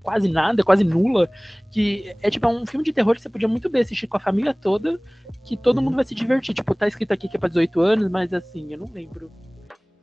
Quase nada, quase nula, que é tipo é um filme de terror que você podia muito bem assistir com a família toda, que todo uhum. mundo vai se divertir. Tipo, tá escrito aqui que é pra 18 anos, mas assim, eu não lembro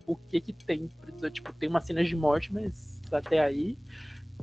o que que tem. Tipo, tem umas cenas de morte, mas até aí.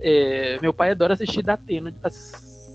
É, meu pai adora assistir da Atena,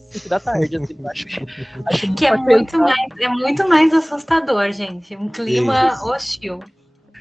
5 da tarde, assim, acho que, acho que é muito, mais, é muito mais assustador, gente. Um clima Isso. hostil.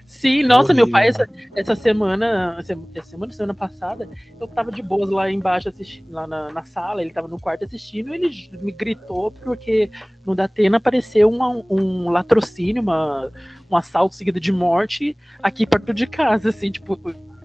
Sim, nossa, meu pai, essa, essa semana, essa semana, semana passada, eu tava de boas lá embaixo, assistindo, lá na, na sala, ele tava no quarto assistindo, e ele me gritou porque no Datena apareceu um, um latrocínio, uma, um assalto seguido de morte aqui perto de casa, assim, tipo,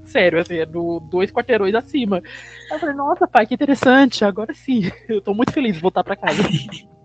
sério, assim, é do dois quarteirões acima. Aí eu falei, nossa, pai, que interessante, agora sim, eu tô muito feliz de voltar pra casa.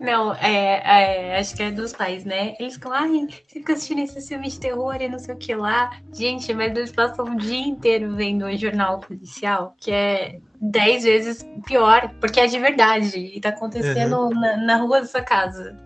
Não, é, é, acho que é dos pais, né? Eles ficam, ai, você fica assistindo esse filme de terror e não sei o que lá. Gente, mas eles passam o dia inteiro vendo o jornal policial, que é dez vezes pior, porque é de verdade e tá acontecendo uhum. na, na, rua da sua casa.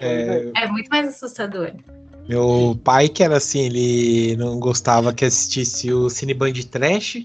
É... é muito mais assustador. Meu pai, que era assim, ele não gostava que assistisse o Cineband Trash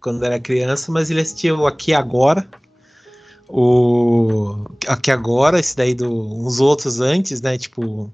quando era criança, mas ele assistia o Aqui Agora. O Aqui Agora, esse daí do uns outros antes, né? Tipo,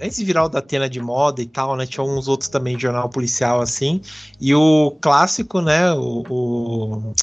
antes de virar o da Atena de moda e tal, né? Tinha uns outros também de jornal policial assim. E o clássico, né? o, o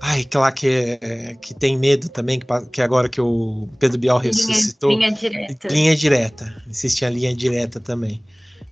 Ai, aquela que, é, que tem medo também, que, que agora que o Pedro Bial ressuscitou. Linha, linha direta. Linha direta. Existe a linha direta também.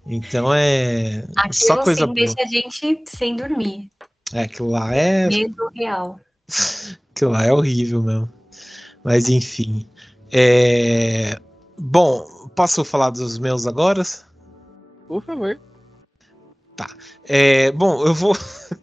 Então é. Aquilo só coisa boa. deixa a gente sem dormir. É, aquilo lá é. Medo real. aquilo lá é horrível mesmo. Mas enfim. É... Bom, posso falar dos meus agora? Por favor. Tá. É, bom, eu vou.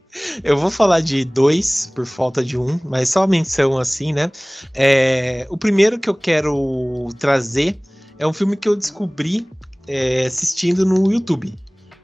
Eu vou falar de dois por falta de um, mas só menção assim, né? É, o primeiro que eu quero trazer é um filme que eu descobri é, assistindo no YouTube,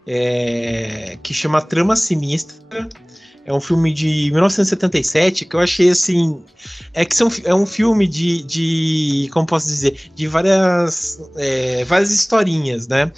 é, que chama Trama Sinistra. É um filme de 1977 que eu achei assim. É que são, é um filme de, de. Como posso dizer? De várias. É, várias historinhas, né?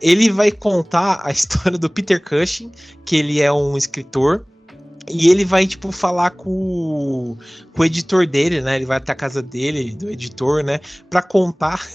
Ele vai contar a história do Peter Cushing, que ele é um escritor. E ele vai, tipo, falar com, com o editor dele, né? Ele vai até a casa dele, do editor, né? Pra contar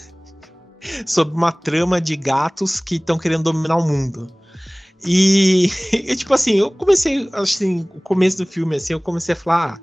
sobre uma trama de gatos que estão querendo dominar o mundo. E, e, tipo assim, eu comecei, assim, o começo do filme, assim, eu comecei a falar,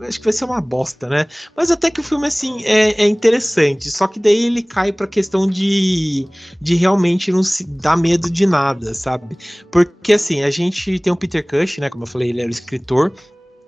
ah, acho que vai ser uma bosta, né? Mas até que o filme, assim, é, é interessante. Só que daí ele cai pra questão de, de realmente não se dar medo de nada, sabe? Porque, assim, a gente tem o Peter Cush, né? Como eu falei, ele era o escritor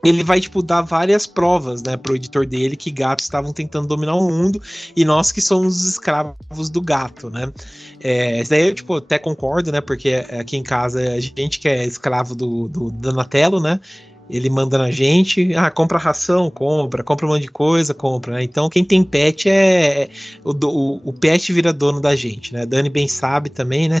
ele vai, tipo, dar várias provas, né, pro editor dele que gatos estavam tentando dominar o mundo e nós que somos os escravos do gato, né. É, isso daí eu, tipo, até concordo, né, porque aqui em casa a gente que é escravo do, do Donatello, né, ele manda na gente, ah, compra ração, compra, compra um monte de coisa, compra, né? Então quem tem pet é, é o, o, o, pet vira dono da gente, né? Dani bem sabe também, né?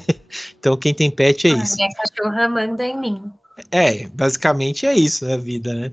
Então quem tem pet é ah, isso. Minha cachorra manda em mim. É, basicamente é isso a vida, né?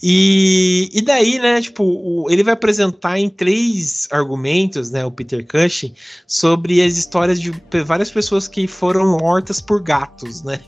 E, e daí, né, tipo, o, ele vai apresentar em três argumentos, né, o Peter Cushing, sobre as histórias de várias pessoas que foram mortas por gatos, né?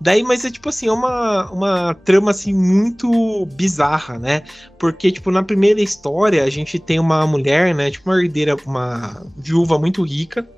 Daí, mas é tipo assim, é uma, uma trama assim muito bizarra, né? Porque, tipo, na primeira história a gente tem uma mulher, né? Tipo, uma herdeira, uma viúva muito rica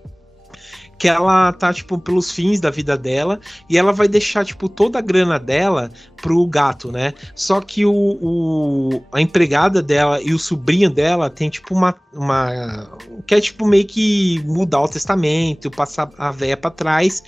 que ela tá, tipo, pelos fins da vida dela, e ela vai deixar, tipo, toda a grana dela pro gato, né? Só que o, o, a empregada dela e o sobrinho dela tem, tipo, uma. uma quer, tipo, meio que mudar o testamento, passar a véia pra trás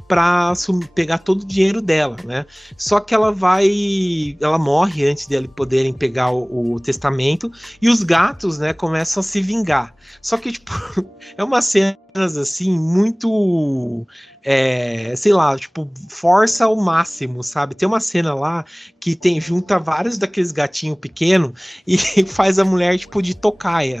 pra pegar todo o dinheiro dela, né? Só que ela vai. Ela morre antes dele poderem pegar o, o testamento, e os gatos, né, começam a se vingar. Só que, tipo, é uma cena assim, muito. É, sei lá, tipo, força ao máximo, sabe? Tem uma cena lá que tem junta vários daqueles gatinhos pequenos e faz a mulher, tipo, de tocaia,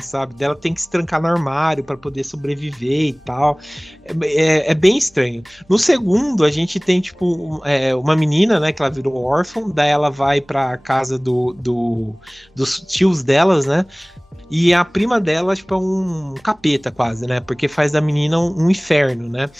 sabe? Ela tem que se trancar no armário para poder sobreviver e tal. É, é, é, bem estranho. No segundo, a gente tem, tipo, é, uma menina, né, que ela virou órfã, daí ela vai pra casa do, do, dos tios delas, né? E a prima dela, tipo, é um capeta quase, né? Porque faz da menina um, um inferno, né?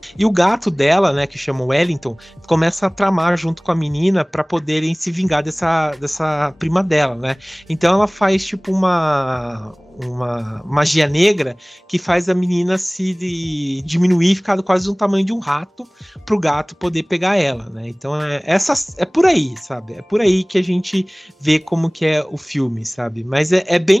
E o gato dela, né, que chama Wellington, começa a tramar junto com a menina para poderem se vingar dessa, dessa prima dela, né? Então ela faz tipo uma uma magia negra que faz a menina se de, diminuir, ficar quase do tamanho de um rato, pro gato poder pegar ela, né? Então é, essa, é por aí, sabe? É por aí que a gente vê como que é o filme, sabe? Mas é, é bem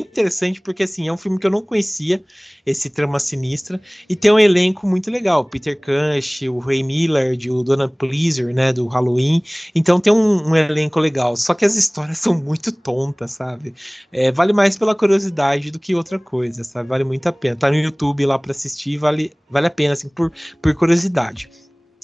interessante porque, assim, é um filme que eu não conhecia, esse trama sinistra, e tem um elenco muito legal, Peter Cush, o Ray Millard, o Donald Pleaser, né, do Halloween, então tem um, um elenco legal, só que as histórias são muito tontas, sabe? É, vale mais pela curiosidade do que que outra coisa, sabe? Vale muito a pena. Tá no YouTube lá para assistir, vale, vale a pena, assim, por, por curiosidade.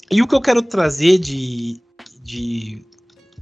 E o que eu quero trazer de, de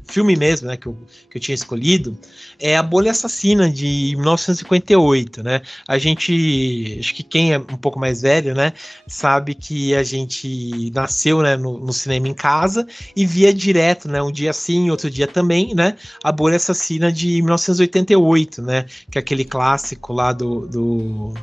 filme mesmo, né, que eu, que eu tinha escolhido, é A Bolha Assassina, de 1958, né? A gente, acho que quem é um pouco mais velho, né, sabe que a gente nasceu, né, no, no cinema em casa e via direto, né, um dia sim, outro dia também, né, A Bolha Assassina de 1988, né, que é aquele clássico lá do... do...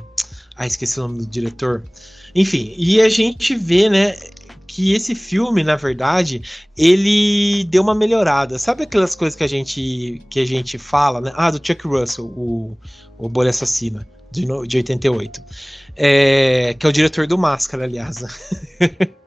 Ah, esqueci o nome do diretor. Enfim, e a gente vê, né, que esse filme, na verdade, ele deu uma melhorada. Sabe aquelas coisas que a gente que a gente fala, né? Ah, do Chuck Russell, o, o Bolha Assassina, de, de 88. É, que é o diretor do Máscara, aliás.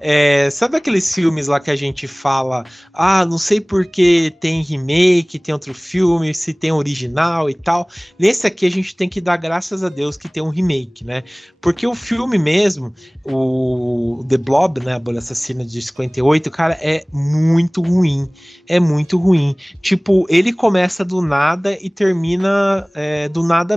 É, sabe aqueles filmes lá que a gente fala, ah, não sei porque tem remake, tem outro filme, se tem original e tal. Nesse aqui a gente tem que dar graças a Deus que tem um remake, né? Porque o filme mesmo, o The Blob, né, a Bolha Assassina de 58, cara, é muito ruim. É muito ruim. Tipo, ele começa do nada e termina é, do nada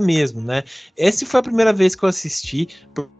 mesmo, né? Essa foi a primeira vez que eu assisti,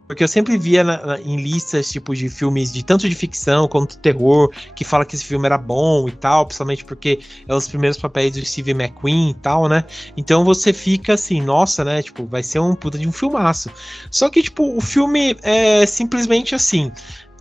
porque eu sempre via na, na, em listas, tipo, de filmes de tanto de ficção quanto terror, que fala que esse filme era bom e tal, principalmente porque é os primeiros papéis do Steve McQueen e tal, né? Então você fica assim, nossa, né? Tipo, vai ser um puta de um filmaço. Só que, tipo, o filme é simplesmente assim.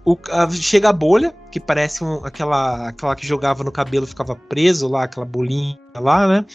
O, a, chega a bolha, que parece um, aquela, aquela que jogava no cabelo ficava preso lá, aquela bolinha lá, né?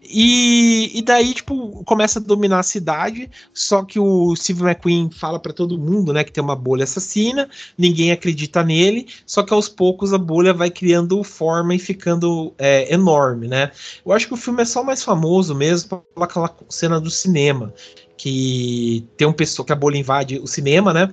E, e daí, tipo, começa a dominar a cidade, só que o Steve McQueen fala para todo mundo, né, que tem uma bolha assassina, ninguém acredita nele, só que aos poucos a bolha vai criando forma e ficando é, enorme, né? Eu acho que o filme é só mais famoso mesmo pela cena do cinema, que tem um pessoa que a bolha invade o cinema, né?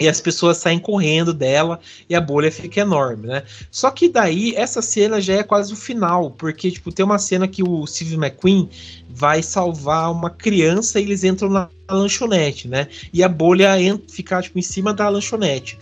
E as pessoas saem correndo dela e a bolha fica enorme, né? Só que daí essa cena já é quase o final, porque tipo tem uma cena que o Steve McQueen vai salvar uma criança e eles entram na lanchonete, né? E a bolha entra, fica tipo em cima da lanchonete.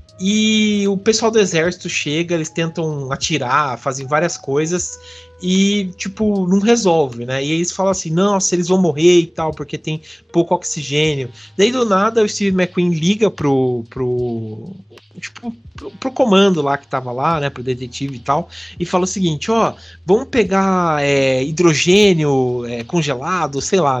E o pessoal do exército chega, eles tentam atirar, fazem várias coisas e, tipo, não resolve, né? E eles falam assim, nossa, eles vão morrer e tal, porque tem pouco oxigênio. Daí do nada o Steve McQueen liga pro. pro. Tipo, pro, pro comando lá que tava lá, né? Pro detetive e tal, e fala o seguinte: ó, vamos pegar é, hidrogênio é, congelado, sei lá,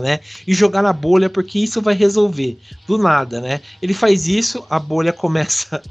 né? E jogar na bolha, porque isso vai resolver. Do nada, né? Ele faz isso, a bolha começa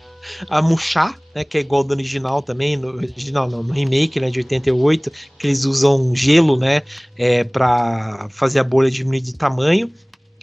a murchar, né, que é igual do original também, no original não, no remake, né, de 88, que eles usam gelo, né, é, para fazer a bolha diminuir de tamanho.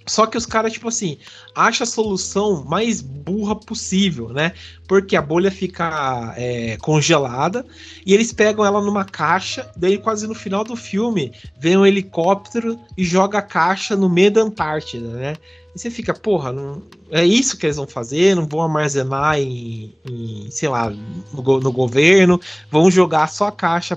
Só que os caras, tipo assim, acham a solução mais burra possível, né? Porque a bolha fica é, congelada e eles pegam ela numa caixa. Daí, quase no final do filme, vem um helicóptero e joga a caixa no meio da Antártida, né? E você fica, porra, não, é isso que eles vão fazer, não vão armazenar em, em sei lá, no, no, governo, vão jogar só a caixa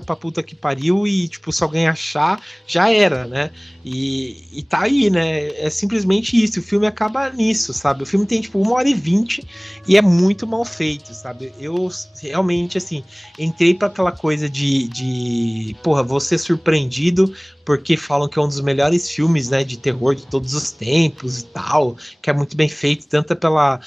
pra puta que pariu e, tipo, se alguém achar, já era, né? E, e tá aí, né? É simplesmente isso, o filme acaba nisso, sabe? O filme tem, tipo, uma hora e vinte e é muito mal feito, sabe? Eu realmente, assim, entrei para aquela coisa de, de, porra, vou ser surpreendido porque falam que é um dos melhores filmes, né, de terror de todos os tempos e tal, que é muito bem feito, tanto pela,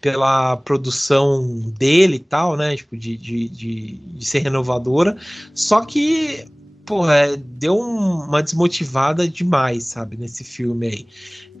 pela produção dele e tal, né, tipo, de, de, de, de ser renovadora, só que, porra, é, deu um, uma desmotivada demais, sabe, nesse filme aí.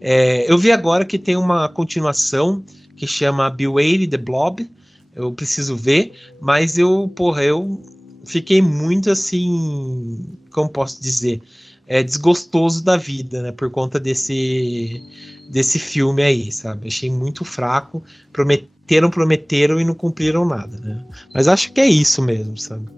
É, eu vi agora que tem uma continuação que chama Beware the Blob, eu preciso ver, mas eu, porra, eu fiquei muito assim, como posso dizer, é, desgostoso da vida, né? Por conta desse, desse filme aí, sabe? Achei muito fraco. Prometeram, prometeram e não cumpriram nada, né? Mas acho que é isso mesmo, sabe?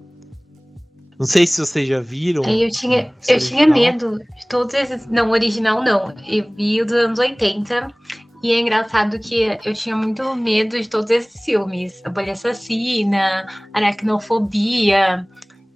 Não sei se vocês já viram. Eu tinha, eu tinha medo de todos esses. Não, original não. Eu vi o dos anos 80. E é engraçado que eu tinha muito medo de todos esses filmes. A Bolha Assassina, Aracnofobia,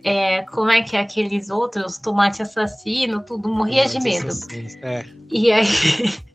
é, como é que é aqueles outros, tomate assassino, tudo, morria tomate de medo. É. E aí,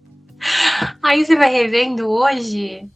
aí você vai revendo hoje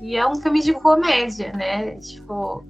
e é um filme de comédia, né? Tipo,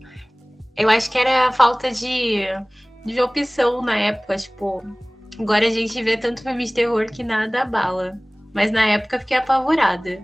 eu acho que era falta de, de opção na época, tipo, agora a gente vê tanto filme de terror que nada abala. Mas na época fiquei apavorada.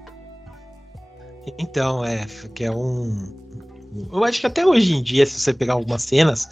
Então, é, que é um. Eu acho que até hoje em dia, se você pegar algumas cenas,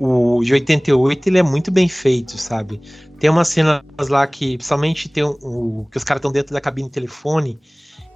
o de 88 ele é muito bem feito, sabe? Tem umas cenas lá que, principalmente, tem o, que os caras estão dentro da cabine de telefone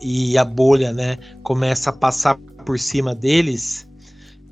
e a bolha, né, começa a passar por cima deles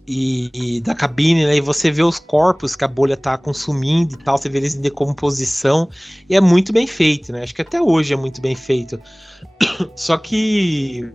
e, e, da cabine, né, e você vê os corpos que a bolha tá consumindo e tal, você vê eles em decomposição, e é muito bem feito, né? Acho que até hoje é muito bem feito. Só que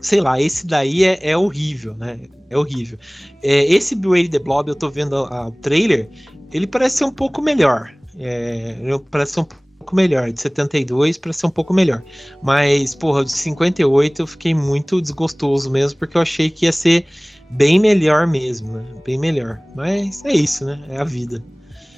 sei lá, esse daí é, é horrível, né? É horrível. É, esse Beware the Blob, eu tô vendo o trailer, ele parece ser um pouco melhor. É, parece ser um pouco melhor. De 72 parece ser um pouco melhor. Mas, porra, de 58 eu fiquei muito desgostoso mesmo, porque eu achei que ia ser bem melhor mesmo, né? Bem melhor. Mas é isso, né? É a vida.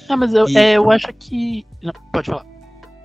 Ah, mas eu, e... é, eu acho que. Não, pode falar.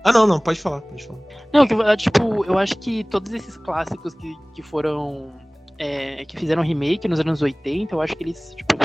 Ah, não, não, pode falar, pode falar. Não, que, tipo, eu acho que todos esses clássicos que, que foram. É, que fizeram remake nos anos 80, eu acho que eles, tipo,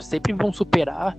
sempre vão superar.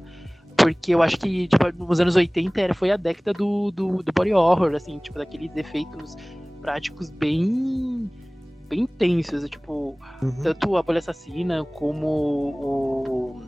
Porque eu acho que, tipo, nos anos 80 era, foi a década do, do, do body horror, assim, tipo, daqueles efeitos práticos bem bem intensos, tipo, uhum. tanto a Bolha Assassina como o.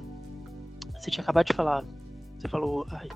Você tinha acabado de falar. Você falou. Ai,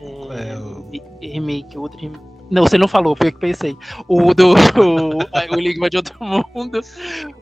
é, é, o... Remake, outro remake. Não, você não falou, foi eu que pensei. O do. O, o Enigma de Outro Mundo.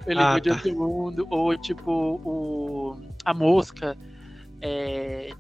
O Enigma ah, de tá. Outro Mundo. Ou tipo, o. A Mosca. É,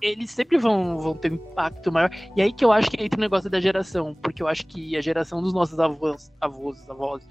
eles sempre vão, vão ter um impacto maior. E aí que eu acho que entra o negócio da geração. Porque eu acho que a geração dos nossos avós, avós, avós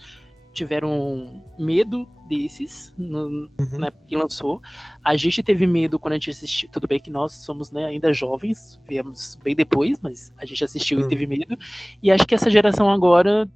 tiveram medo desses no, uhum. na época que lançou. A gente teve medo quando a gente assistiu. Tudo bem que nós somos né, ainda jovens, viemos bem depois, mas a gente assistiu uhum. e teve medo. E acho que essa geração agora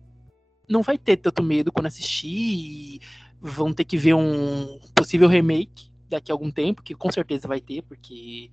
não vai ter tanto medo quando assistir e vão ter que ver um possível remake daqui a algum tempo, que com certeza vai ter, porque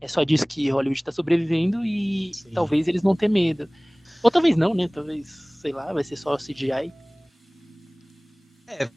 é só disso que Hollywood está sobrevivendo e Sim. talvez eles não tenham medo. Ou talvez não, né? Talvez, sei lá, vai ser só CGI. É,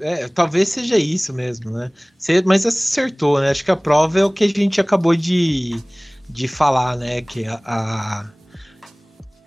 é, talvez seja isso mesmo, né? Você, mas acertou, né? Acho que a prova é o que a gente acabou de, de falar, né? Que a, a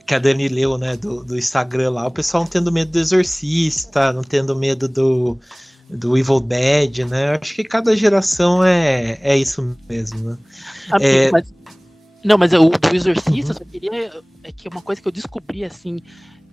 que a Dani leu, né? Do, do Instagram lá, o pessoal não tendo medo do Exorcista, não tendo medo do, do Evil Dead, né? Acho que cada geração é, é isso mesmo, né? Ah, é... mas, não, mas o do Exorcista, uhum. só queria. É que uma coisa que eu descobri assim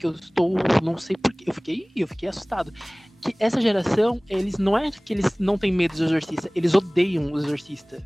que eu estou, não sei porquê, eu fiquei, eu fiquei assustado. Que essa geração, eles não é que eles não têm medo do exorcista, eles odeiam o exorcista.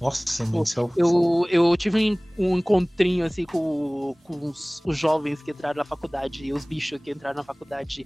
Nossa, mano, eu, eu, eu tive um encontrinho assim com, com os, os, jovens que entraram na faculdade, os bichos que entraram na faculdade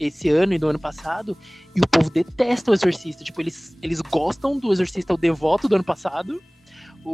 esse ano e do ano passado, e o povo detesta o Exorcista. Tipo, eles, eles gostam do Exorcista, o devoto do ano passado, o,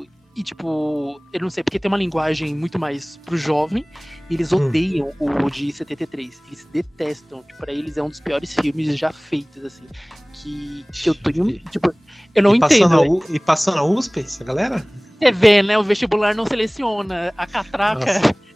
o e, tipo, eu não sei, porque tem uma linguagem muito mais pro jovem, e eles odeiam hum. o de 73. Eles detestam. Tipo, pra eles é um dos piores filmes já feitos, assim. Que, que eu tô. Tipo, eu não e entendo. Na U, e passou na USP, essa galera? Você vê, né? O vestibular não seleciona. A catraca,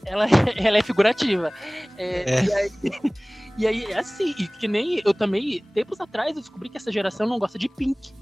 ela, ela é figurativa. É, é. E, aí, e aí, é assim, que nem eu também, tempos atrás, eu descobri que essa geração não gosta de Pink.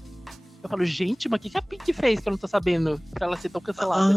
Eu falo, gente, mas o que, que a Pink fez que eu não tô sabendo pra ela ser tão cancelada?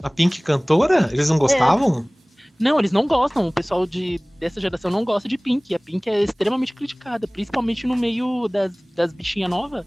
Ah, a Pink cantora? Eles não gostavam? É. Não, eles não gostam. O pessoal de, dessa geração não gosta de Pink. A Pink é extremamente criticada, principalmente no meio das, das bichinhas novas.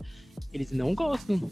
Eles não gostam.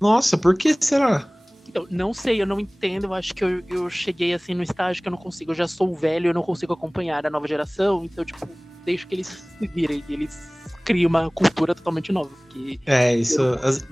Nossa, por que será? Então, não sei, eu não entendo. Eu acho que eu, eu cheguei assim no estágio que eu não consigo. Eu já sou velho, eu não consigo acompanhar a nova geração. Então, tipo, deixo que eles se virem. Eles cria uma cultura totalmente nova. Porque é, isso. Eu... Às,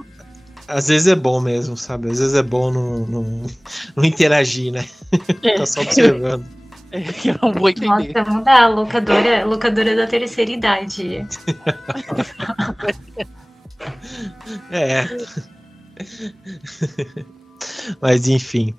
às, vezes é bom mesmo, sabe? Às vezes é bom não, não, não interagir, né? É. tá só observando. É, eu não vou entender. Nossa, mudar a locadora, locadora da terceira idade. é. Mas enfim.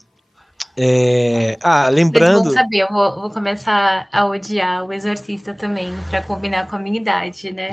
É... Ah, lembrando. Vocês vão saber, eu vou, vou, começar a odiar o Exorcista também, para combinar com a minha idade, né?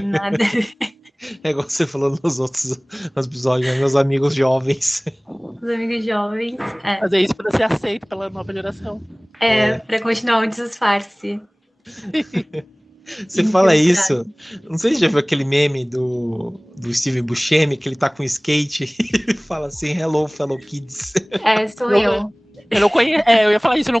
Nada. É igual você falou nos outros episódios, né? meus amigos jovens. Os amigos jovens. É. Mas é isso para ser aceito pela nova geração. É, é. para continuar o disfarce. Você fala isso. Não sei se já viu aquele meme do, do Steven Buscemi, que ele tá com skate e fala assim: Hello, fellow kids. É, sou eu. Eu, eu não conheço. É, eu ia falar isso, eu não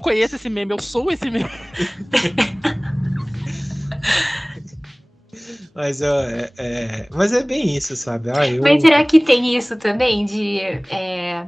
conheço esse meme, eu sou esse meme. Mas é, é, mas é bem isso, sabe? Ah, eu... Mas será que tem isso também de é,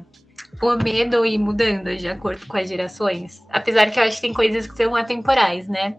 o medo ir mudando de acordo com as gerações? Apesar que eu acho que tem coisas que são atemporais, né?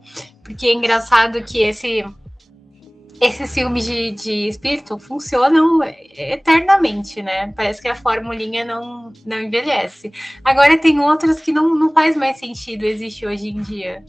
Porque é engraçado que esse esses filmes de, de espírito funcionam eternamente, né? Parece que a formulinha não, não envelhece. Agora tem outros que não, não faz mais sentido existir hoje em dia.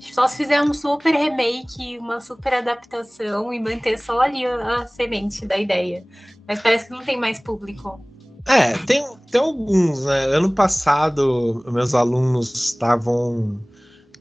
Só se fizer um super remake, uma super adaptação e manter só ali a, a semente da ideia. Mas parece que não tem mais público. É, tem, tem alguns, né? Ano passado, meus alunos estavam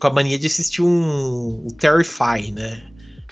com a mania de assistir um, um Terrify, né?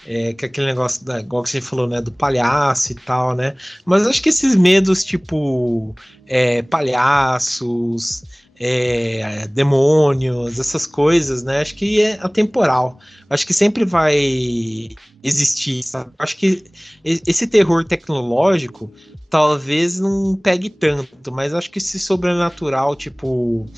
É, que é aquele negócio da, igual que você falou, né, do palhaço e tal, né? Mas acho que esses medos, tipo, é, palhaços, é, demônios, essas coisas, né? Acho que é atemporal. Acho que sempre vai existir. Sabe? Acho que esse terror tecnológico talvez não pegue tanto, mas acho que esse sobrenatural, tipo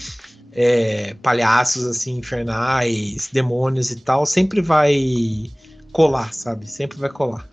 é, palhaços assim infernais, demônios e tal, sempre vai colar, sabe? Sempre vai colar.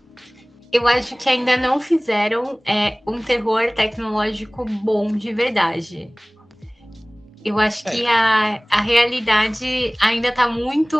Eu acho que ainda não fizeram é, um terror tecnológico bom de verdade. Eu acho é. que a, a realidade ainda está muito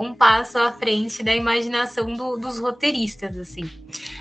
um passo à frente da imaginação do, dos roteiristas, assim.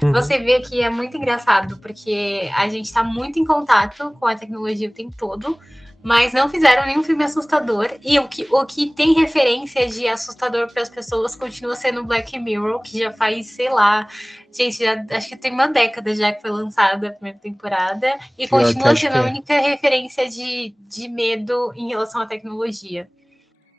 Uhum. Você vê que é muito engraçado, porque a gente está muito em contato com a tecnologia o tempo todo, mas não fizeram nenhum filme assustador. E o que, o que tem referência de assustador para as pessoas continua sendo Black Mirror, que já faz, sei lá, gente, já, acho que tem uma década já que foi lançada a primeira temporada, e Pior continua sendo a é. única referência de, de medo em relação à tecnologia.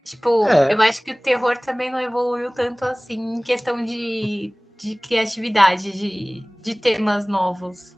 Tipo, é. eu acho que o terror também não evoluiu tanto assim em questão de, de criatividade, de, de temas novos.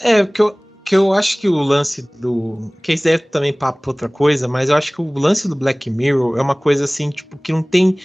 É, porque eu, que eu acho que o lance do. Que isso deve também papo outra coisa, mas eu acho que o lance do Black Mirror é uma coisa assim, tipo, que não tem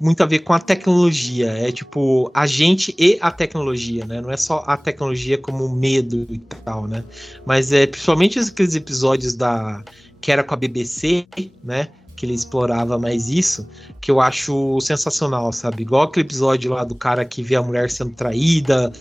muito a ver com a tecnologia. É tipo, a gente e a tecnologia, né? Não é só a tecnologia como medo e tal, né? Mas é principalmente aqueles episódios da. que era com a BBC, né? Que ele explorava mais isso, que eu acho sensacional, sabe? Igual aquele episódio lá do cara que vê a mulher sendo traída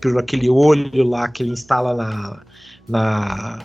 por aquele olho lá que ele instala na, na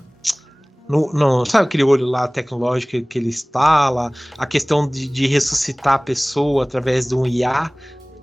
no, no, sabe aquele olho lá tecnológico que ele instala, a questão de, de ressuscitar a pessoa através de um IA,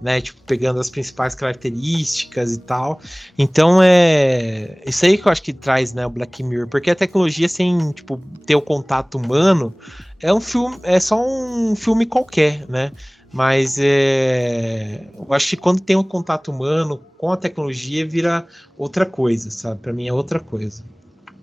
né? Tipo, pegando as principais características e tal. Então é. Isso aí que eu acho que traz, né, o Black Mirror, porque a tecnologia sem, tipo, ter o contato humano é um filme. É só um filme qualquer, né? Mas é, eu acho que quando tem um contato humano com a tecnologia, vira outra coisa, sabe? Para mim é outra coisa.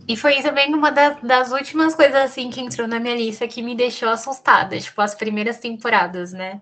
E foi também uma das, das, últimas coisas assim que entrou na minha lista que me deixou assustada, tipo as primeiras temporadas, né?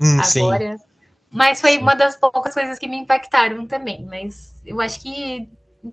Hum, Agora. Sim. Mas foi sim. uma das poucas coisas que me impactaram também. Mas eu acho que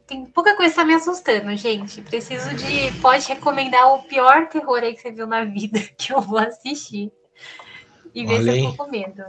tem pouca coisa que tá me assustando, gente. Preciso de. Pode recomendar o pior terror aí que você viu na vida que eu vou assistir e ver se eu tô com medo.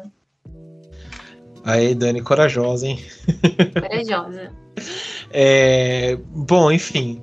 Aí, Dani, corajosa, hein? Corajosa. é, bom, enfim.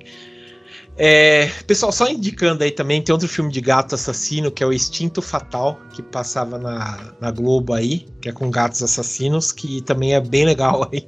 É, pessoal, só indicando aí também, tem outro filme de gato assassino, que é o Instinto Fatal, que passava na, na Globo aí, que é com gatos assassinos, que também é bem legal aí.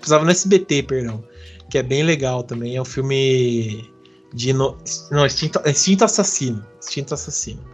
Passava no SBT, perdão. Que é bem legal também. É um filme de. No, não, Instinto, Instinto Assassino. Instinto Assassino.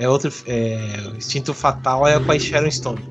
É outro. É, o Instinto Fatal é com a Sharon Stone.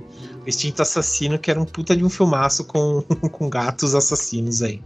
O Instinto Assassino, que era um puta de um filmaço com, com gatos assassinos aí.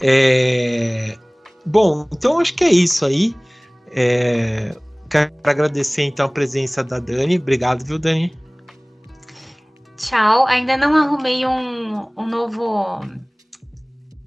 É, bom, então acho que é isso aí. É, quero agradecer então a presença da Dani. Obrigado, viu, Dani? Tchau. Ainda não arrumei um, um novo.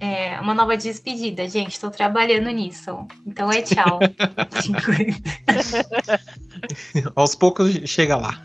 É, uma nova despedida, gente. Estou trabalhando nisso. Então é tchau. Aos poucos chega lá.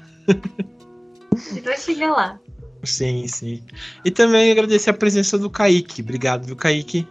Vai chegar lá. Sim, sim. E também agradecer a presença do Kaique. Obrigado, viu, Kaique?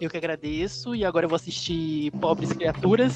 Eu que agradeço. E agora eu vou assistir Pobres Criaturas.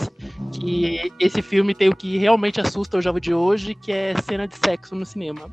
Que esse filme tem o que realmente assusta o jovem de hoje, que é cena de sexo no cinema.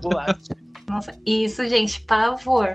Vou lá. Nossa, isso, gente, pavor.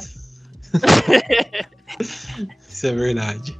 isso é verdade.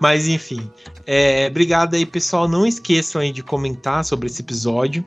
Mas enfim, é, obrigado aí, pessoal. Não esqueçam aí de comentar sobre esse episódio.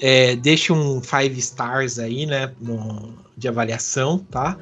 É, deixe um five stars aí, né, no, de avaliação, tá?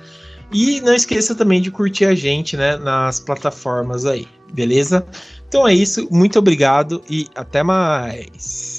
E não esqueça também de curtir a gente, né, nas plataformas aí, beleza? Então é isso, muito obrigado e até mais.